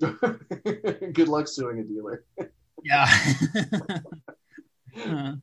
Good luck suing a dealer. Yeah. Uh,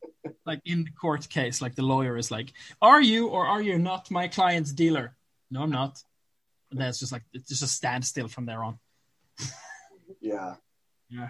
like in the court case, like the lawyer is like, "Are you or are you not my client's dealer?" No, I'm not. And then it's just like it's just a standstill from there on. Yeah. Yeah.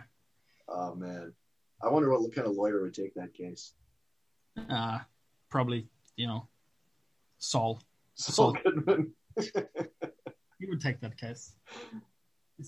Oh man, I wonder what kind of lawyer would take that case. Uh, probably, you know, Saul. Saul Goodman. He would take that case.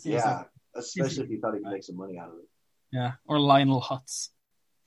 Yeah, like- especially if he thought he could make some money out of it. yeah. Or Lionel Hutz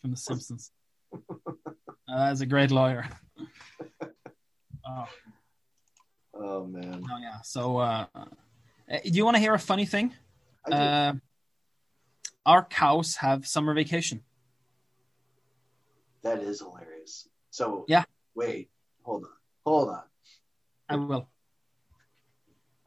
from The Simpsons. uh, that's a great lawyer. Oh, Oh man, oh yeah. So, uh, uh, do you want to hear a funny thing? Uh, our cows have summer vacation. that is hilarious. So Yeah. wait, hold on, hold on. I will.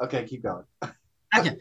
Okay, keep going. Okay.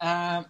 uh,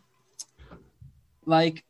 like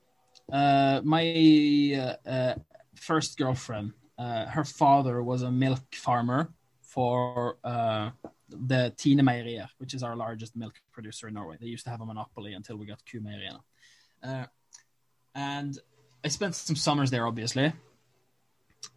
uh, my uh, uh, first girlfriend, uh, her father was a milk farmer for uh, the Tine Meierier, which is our largest milk producer in Norway. They used to have a monopoly until we got Q Meieriene. Uh, and I spent some summers there, obviously.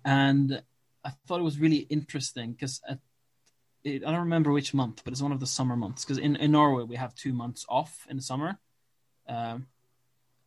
And I thought it was really interesting because at I don't remember which month, but it's one of the summer months because in, in Norway we have two months off in the summer. Um,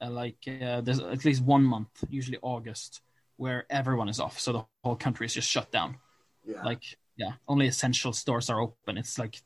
uh, like uh, there's at least one month, usually August, where everyone is off, so the whole country is just shut down. Yeah, Like yeah, only essential stores are open. It's like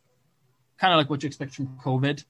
kind of like what you expect from COVID,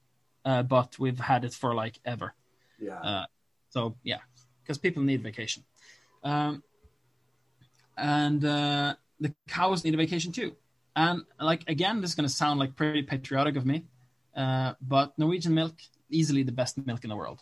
uh, but we've had it for like ever. yeah, Uh, so yeah, because people need vacation, um, and uh, the cows need a vacation too. And like again, this is going to sound like pretty patriotic of me, uh, but Norwegian milk easily the best milk in the world,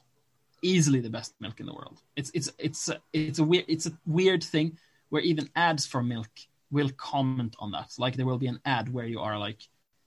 easily the best milk in the world. It's it's it's a, it's a weird it's a weird thing where even ads for milk will comment on that. Like there will be an ad where you are like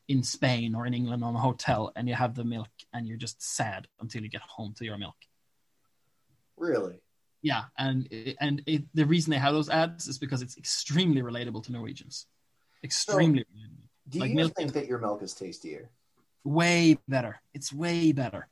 in Spain or in England on a hotel and you have the milk and you're just sad until you get home to your milk. really. Yeah, and and it, the reason they have those ads is because it's extremely relatable to Norwegians. Extremely relatable. Do Like you milk- think that your milk is tastier? way better. It's way better.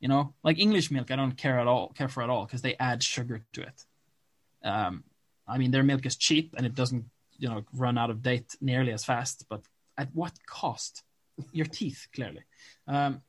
You know, like English milk, I don't care at all, care for at all because they add sugar to it. Um, I mean, their milk is cheap and it doesn't, you know, run out of date nearly as fast. But at what cost? Your teeth, clearly. Um,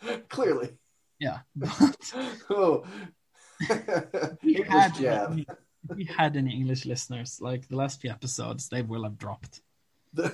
Clearly. yeah. oh. we English had, jab. If we had any English listeners, like the last few episodes, they will have dropped. Uh,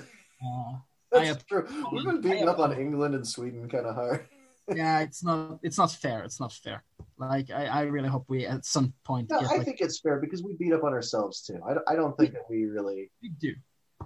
That's true. We've been beating up on England and Sweden kind of hard. yeah, it's not, it's not fair. It's not fair. Like, I, I really hope we at some point No, get I like, think it's fair because we beat up on ourselves too. I, don't- I don't think that we really. We do.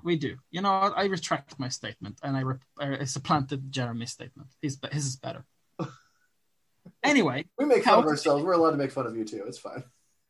We do. You know, I retract my statement and I, rep- I supplanted Jeremy's statement. His, his is better. anyway, We make fun of ourselves. We're allowed to make fun of you too. It's fine.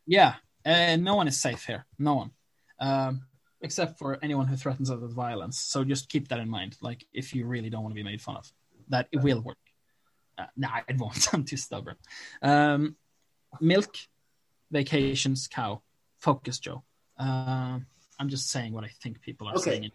yeah, uh, no one is safe here. No one. Um, except for anyone who threatens us with violence. So just keep that in mind. Like, if you really don't want to be made fun of, that it will work. Uh, nah, it won't. I'm too stubborn. Um, milk, vacations, cow, focus, Joe. Um I'm just saying what I think people are Okay. saying. in-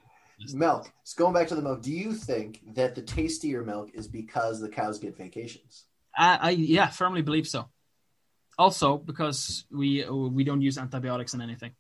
Milk. So going back to the milk, do you think that the tastier milk is because the cows get vacations? I, I yeah, firmly believe so. Also, because we we don't use antibiotics in anything.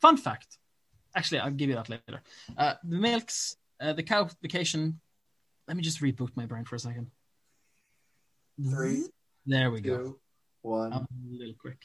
Fun fact. Actually, I'll give you that later. Uh, the milks, uh, the cow vacation. Let me just reboot my brain for a second. Three, There we go. one. I'm a little quick.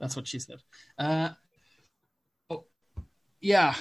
That's what she said. Uh, oh, yeah.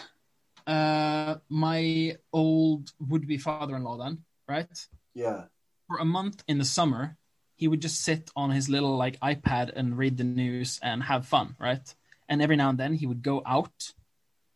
Uh, my old would-be father-in-law, then, right? Yeah. for a month in the summer, he would just sit on his little like iPad and read the news and have fun, right? And every now and then he would go out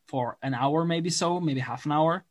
for an hour, maybe so, maybe half an hour,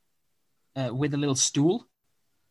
uh, with a little stool,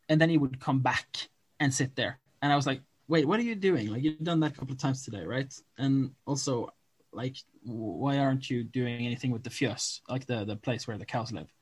and then he would come back and sit there. And I was like, "Wait, what are you doing? Like you've done that a couple of times today, right? And also, like, why aren't you doing anything with the fjøs, like the the place where the cows live?"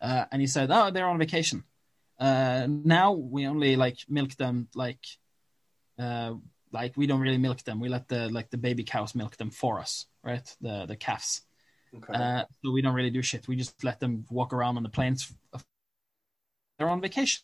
Uh, and he said, "Oh, they're on vacation." uh now we only like milk them like uh like we don't really milk them we let the like the baby cows milk them for us right the the calves Okay. uh so we don't really do shit we just let them walk around on the plains they're on vacation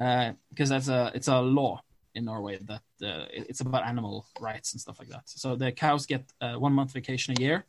uh because that's a it's a law in Norway that uh, it's about animal rights and stuff like that. So the cows get uh, one month vacation a year.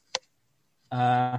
Uh,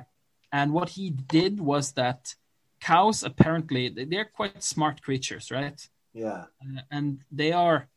and what he did was that cows apparently they- they're quite smart creatures, right? Yeah. Uh, and they are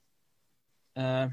uh,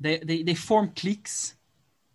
they, they they form cliques,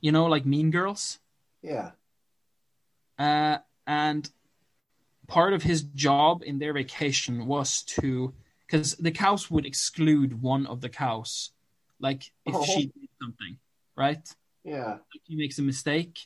you know, like Mean Girls. Yeah. Uh, and part of his job in their vacation was to because the cows would exclude one of the cows, like if Oh. she did something, right? Yeah. If he makes a mistake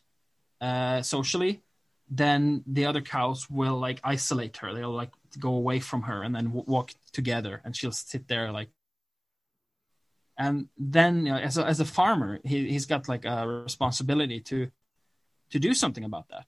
uh, socially, then the other cows will like isolate her. They'll like go away from her and then w- walk together, and she'll sit there like. And then, you know, as a, as a farmer, he he's got like a responsibility to to do something about that.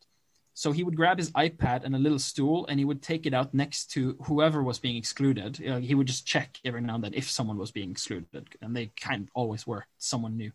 So he would grab his iPad and a little stool, and he would take it out next to whoever was being excluded. You know, he would just check every now and then if someone was being excluded, and they kind of always were. Someone new,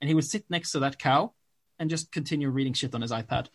and he would sit next to that cow and just continue reading shit on his iPad,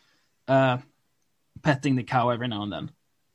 uh, petting the cow every now and then,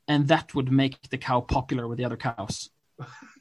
and that would make the cow popular with the other cows.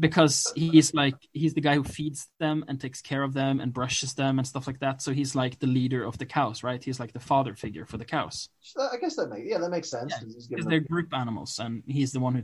Because he's like he's the guy who feeds them and takes care of them and brushes them and stuff like that. So he's like the leader of the cows, right? He's like the father figure for the cows I guess that makes yeah that makes sense. Yeah, because they're group animals, and he's the one who.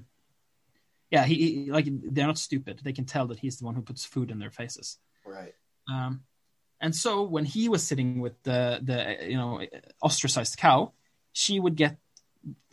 Yeah, he, he like they're not stupid. They can tell that he's the one who puts food in their faces. right. Um, and so when he was sitting with the the you know ostracized cow, she would get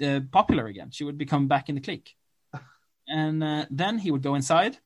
uh, popular again. She would become back in the clique, and uh, then he would go inside,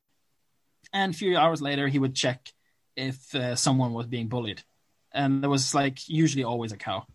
and a few hours later he would check if uh, someone was being bullied, and there was like usually always a cow,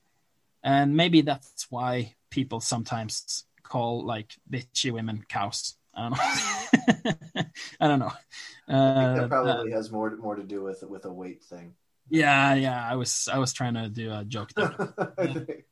and maybe that's why people sometimes call like bitchy women cows. I don't know. I don't know. I think that Uh, probably has more more to do with with a weight thing. yeah, yeah. I was I was trying to do a joke there.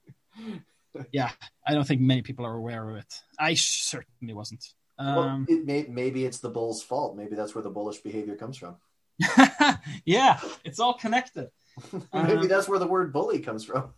yeah, I don't think many people are aware of it. I certainly wasn't. Well, Um, it may, maybe it's the bull's fault. Maybe that's where the bullish behavior comes from. yeah, it's all connected. maybe Uh, that's where the word bully comes from.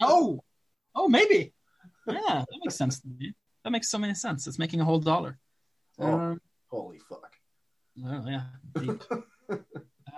Oh, oh, maybe. Yeah, that makes sense to me. That makes so many sense. It's making a whole dollar. Oh. Um, Holy fuck! well, yeah,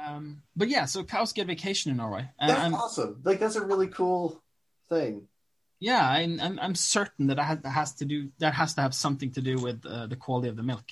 um, but yeah, so cows get vacation in Norway, and That's I'm, awesome. Like that's a really cool thing. Yeah, I'm, I'm I'm certain that that has to do that has to have something to do with uh, the quality of the milk.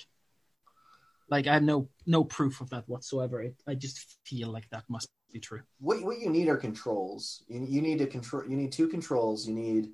Like I have no no proof of that whatsoever. It, I just feel like that must be true. What what you need are controls. You you need to control. You need two controls. You need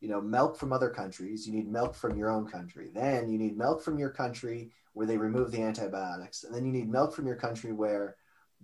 you know milk from other countries. You need milk from your own country. Then you need milk from your country where they remove the antibiotics, and then you need milk from your country where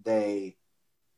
they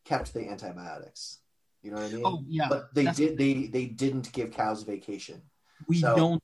kept the antibiotics. You know what I mean? Oh yeah, but they that's- did. They they didn't give cows vacation. we so- don't.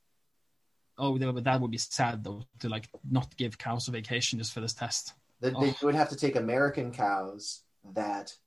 Oh, that- but that would be sad though to like not give cows a vacation just for this test. That Oh. they would have to take American cows that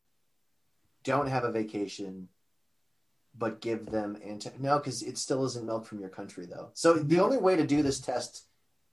don't have a vacation, but give them anti. No, because it still isn't milk from your country though. So the only way to do this test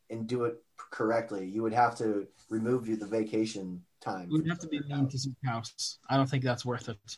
and do it correctly, you would have to remove you the vacation time. We'd have to be mean cows. to some cows. I don't think that's worth it.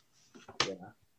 Yeah,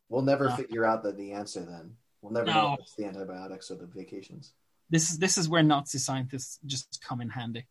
we'll never No. figure out the, the answer then. We'll never No. know if it's the antibiotics or the vacations. This is this is where Nazi scientists just come in handy.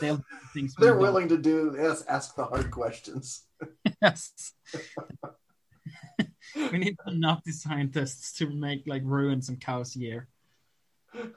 They'll do things They're don't. willing to do yes, ask the hard questions. Yes. we need Nazi scientists to make like ruin some cows year.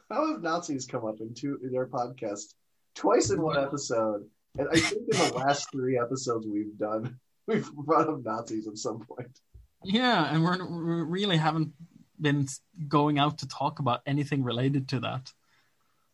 How have Nazis come up in two in their podcast twice in one episode? And I think in the last three episodes we've done, we've brought up Nazis at some point. Yeah, and we're, we really haven't been going out to talk about anything related to that.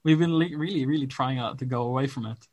We've been le- really, really trying out to go away from it.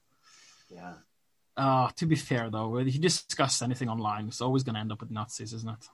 Yeah. Uh, to be fair, though, if you discuss anything online, it's always going to end up with Nazis, isn't it?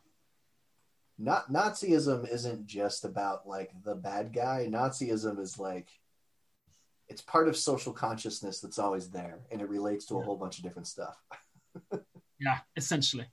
Not Nazism isn't just about like the bad guy. Nazism is like it's part of social consciousness that's always there and it relates to a Yeah. whole bunch of different stuff. Yeah, essentially.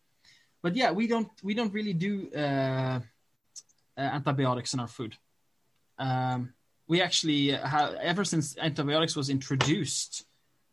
But yeah, we don't we don't really do uh, uh, antibiotics in our food. Um, we actually have ever since antibiotics was introduced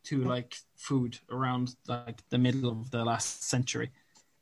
to like food around like the middle of the last century.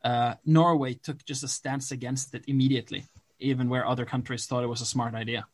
Uh, Norway took just a stance against it immediately, even where other countries thought it was a smart idea.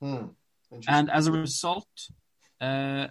Hmm. And as a result, uh,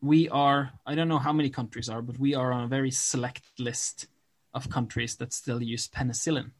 we are I don't know how many countries are, but we are on a very select list of countries that still use penicillin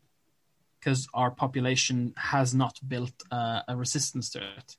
because our population has not built uh, a resistance to it.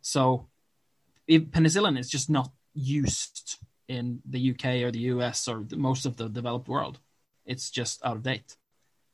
So penicillin is just not used in the UK or the US or the, most of the developed world. It's just out of date.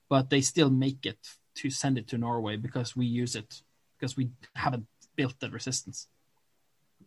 But they still make it to send it to Norway because we use it because we haven't built that resistance.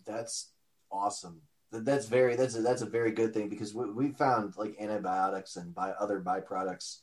That's awesome. That- That's very that's a, that's a very good thing because we, we found like antibiotics and by other byproducts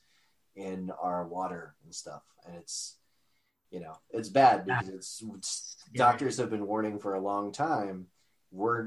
in our water and stuff, and it's you know it's bad because it's, it's doctors have been warning for a long time. We're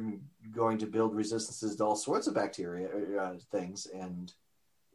going to build resistances to all sorts of bacteria uh, things, and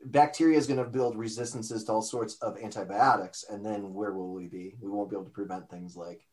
bacteria is going to build resistances to all sorts of antibiotics, and then where will we be? We won't be able to prevent things like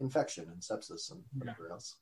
infection and sepsis and whatever else.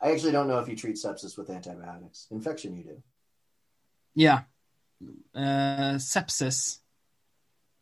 I actually don't know if you treat sepsis with antibiotics. Infection, you do. Yeah. Uh, sepsis.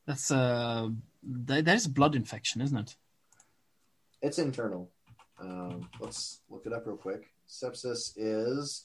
That's a that, that is blood infection, isn't it? It's internal. Um, let's look it up real quick. Sepsis is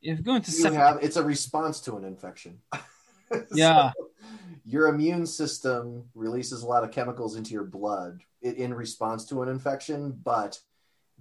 If you go into you septic, have it's a response to an infection. Yeah. So, your immune system releases a lot of chemicals into your blood in response to an infection, but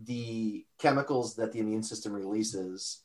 the chemicals that the immune system releases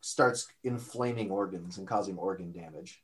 starts inflaming organs and causing organ damage.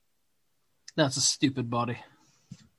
that's a stupid body.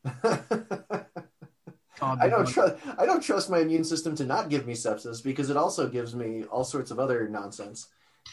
I don't trust. I don't trust my immune system to not give me sepsis because it also gives me all sorts of other nonsense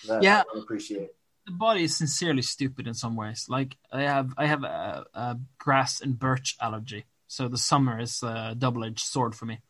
that Yeah. I don't appreciate. the body is sincerely stupid in some ways. Like I have, I have a, a grass and birch allergy, so the summer is a double-edged sword for me,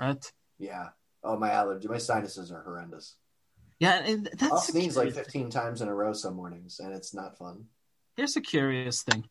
right? Yeah. Oh, my allergy. My sinuses are horrendous. Yeah, and that's sneeze like curious- 15 times in a row some mornings, and it's not fun. Here's a curious thing.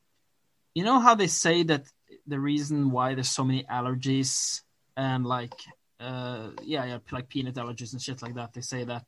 You know how they say that the reason why there's so many allergies and like uh yeah, yeah, like peanut allergies and shit like that, they say that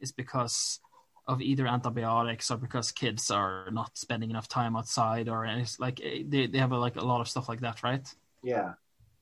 is because of either antibiotics or because kids are not spending enough time outside or and it's like eh, they, they have a, like a lot of stuff like that, right? Yeah.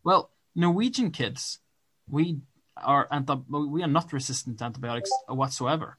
Well, Norwegian kids, we are anti- we are not resistant to antibiotics whatsoever,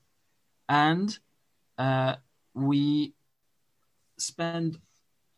and uh, we spend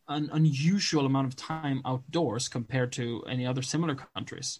an unusual amount of time outdoors compared to any other similar countries.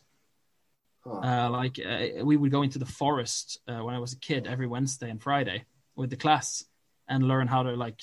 Huh. Uh, like uh, we would go into the forest uh, when I was a kid every Wednesday and Friday with the class and learn how to like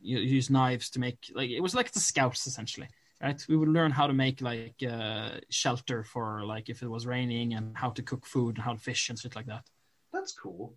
use knives to make like it was like the scouts essentially right we would learn how to make like uh, shelter for like if it was raining and how to cook food and how to fish and shit like that That's cool.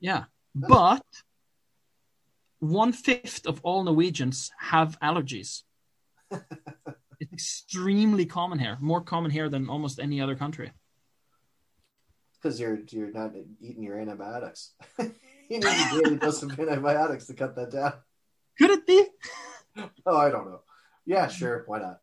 yeah but one fifth of all norwegians have allergies it's extremely common here more common here than almost any other country Because you're you're not eating your antibiotics. you need a daily dose of antibiotics to cut that down. could it be Oh, I don't know. Yeah, sure. Why not?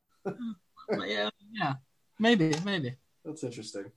yeah yeah maybe maybe That's interesting.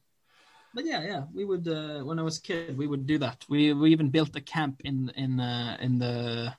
But yeah, yeah, we would. Uh, when I was a kid, we would do that. We we even built a camp in in uh, in the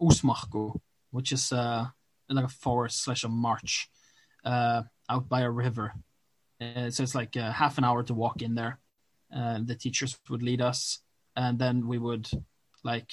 Østmarka, which is uh, like a forest slash a march uh, out by a river. Uh, so it's like uh, half an hour to walk in there. Uh, the teachers would lead us, and then we would like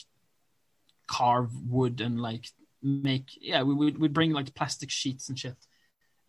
carve wood and like make yeah we would we'd bring like plastic sheets and shit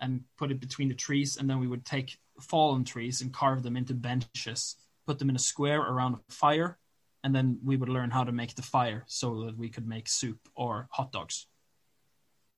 and put it between the trees and then we would take fallen trees and carve them into benches put them in a square around a fire and then we would learn how to make the fire so that we could make soup or hot dogs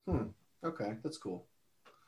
Hmm. Okay, that's cool.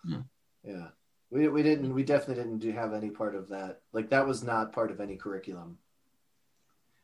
Yeah. Yeah. We, we didn't we definitely didn't do have any part of that. Like that was not part of any curriculum.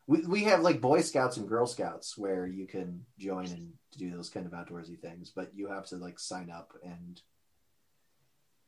We we have like Boy Scouts and Girl Scouts where you can join and do those kind of outdoorsy things, but you have to like sign up and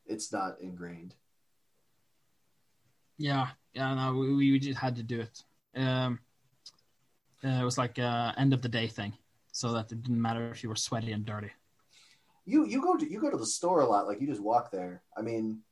it's not ingrained. yeah yeah no we, we just had to do it um uh, it was like a end of the day thing so that it didn't matter if you were sweaty and dirty You you go to you go to the store a lot, like you just walk there. I mean,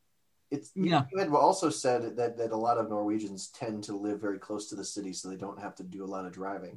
it's you- Yeah. You had also said that that a lot of Norwegians tend to live very close to the city, so they don't have to do a lot of driving.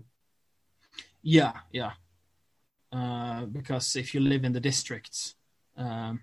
Yeah, yeah. Uh, because if you live in the districts, um,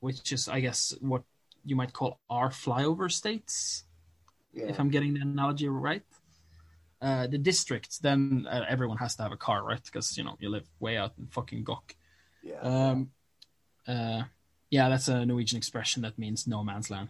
which is, I guess, what you might call our flyover states, Yeah, if I'm getting the analogy right. uh, the districts, then uh, everyone has to have a car, right? Because you know you live way out in fucking Gokk. Yeah. Um, uh, yeah, that's a Norwegian expression that means no man's land.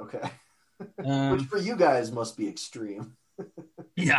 okay. Which Um, for you guys must be extreme. yeah.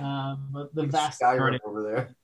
uh, but the vast majority, over there.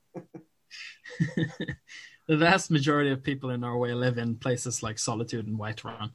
the vast majority of people in Norway live in places like Solitude and Whiterun.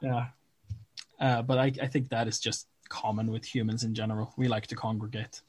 yeah. Uh, but I, I think that is just common with humans in general. We like to congregate.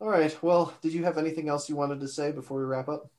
All right. Well, did you have anything else you wanted to say before we wrap up?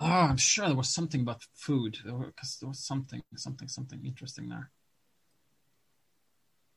Oh, I'm sure there was something about food because there was something, something, something interesting there.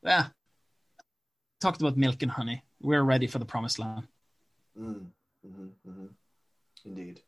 Yeah. Talked about milk and honey. We're ready for the promised land. Mm. hmm hmm Indeed.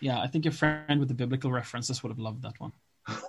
Yeah, I think your friend with the biblical references would have loved that one.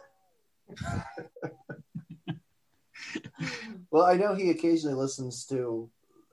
Well, I know he occasionally listens to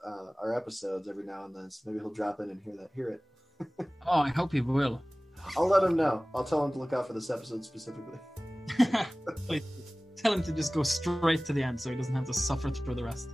uh, our episodes every now and then, so maybe he'll drop in and hear that. Hear it. Oh, I hope he will. I'll let him know. I'll tell him to look out for this episode specifically. Please tell him to just go straight to the end so he doesn't have to suffer through the rest.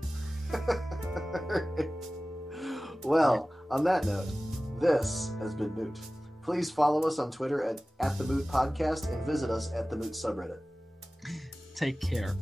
well, on that note, this has been Moot. Please follow us on Twitter at, at the Moot Podcast and visit us at the Moot subreddit. Take care.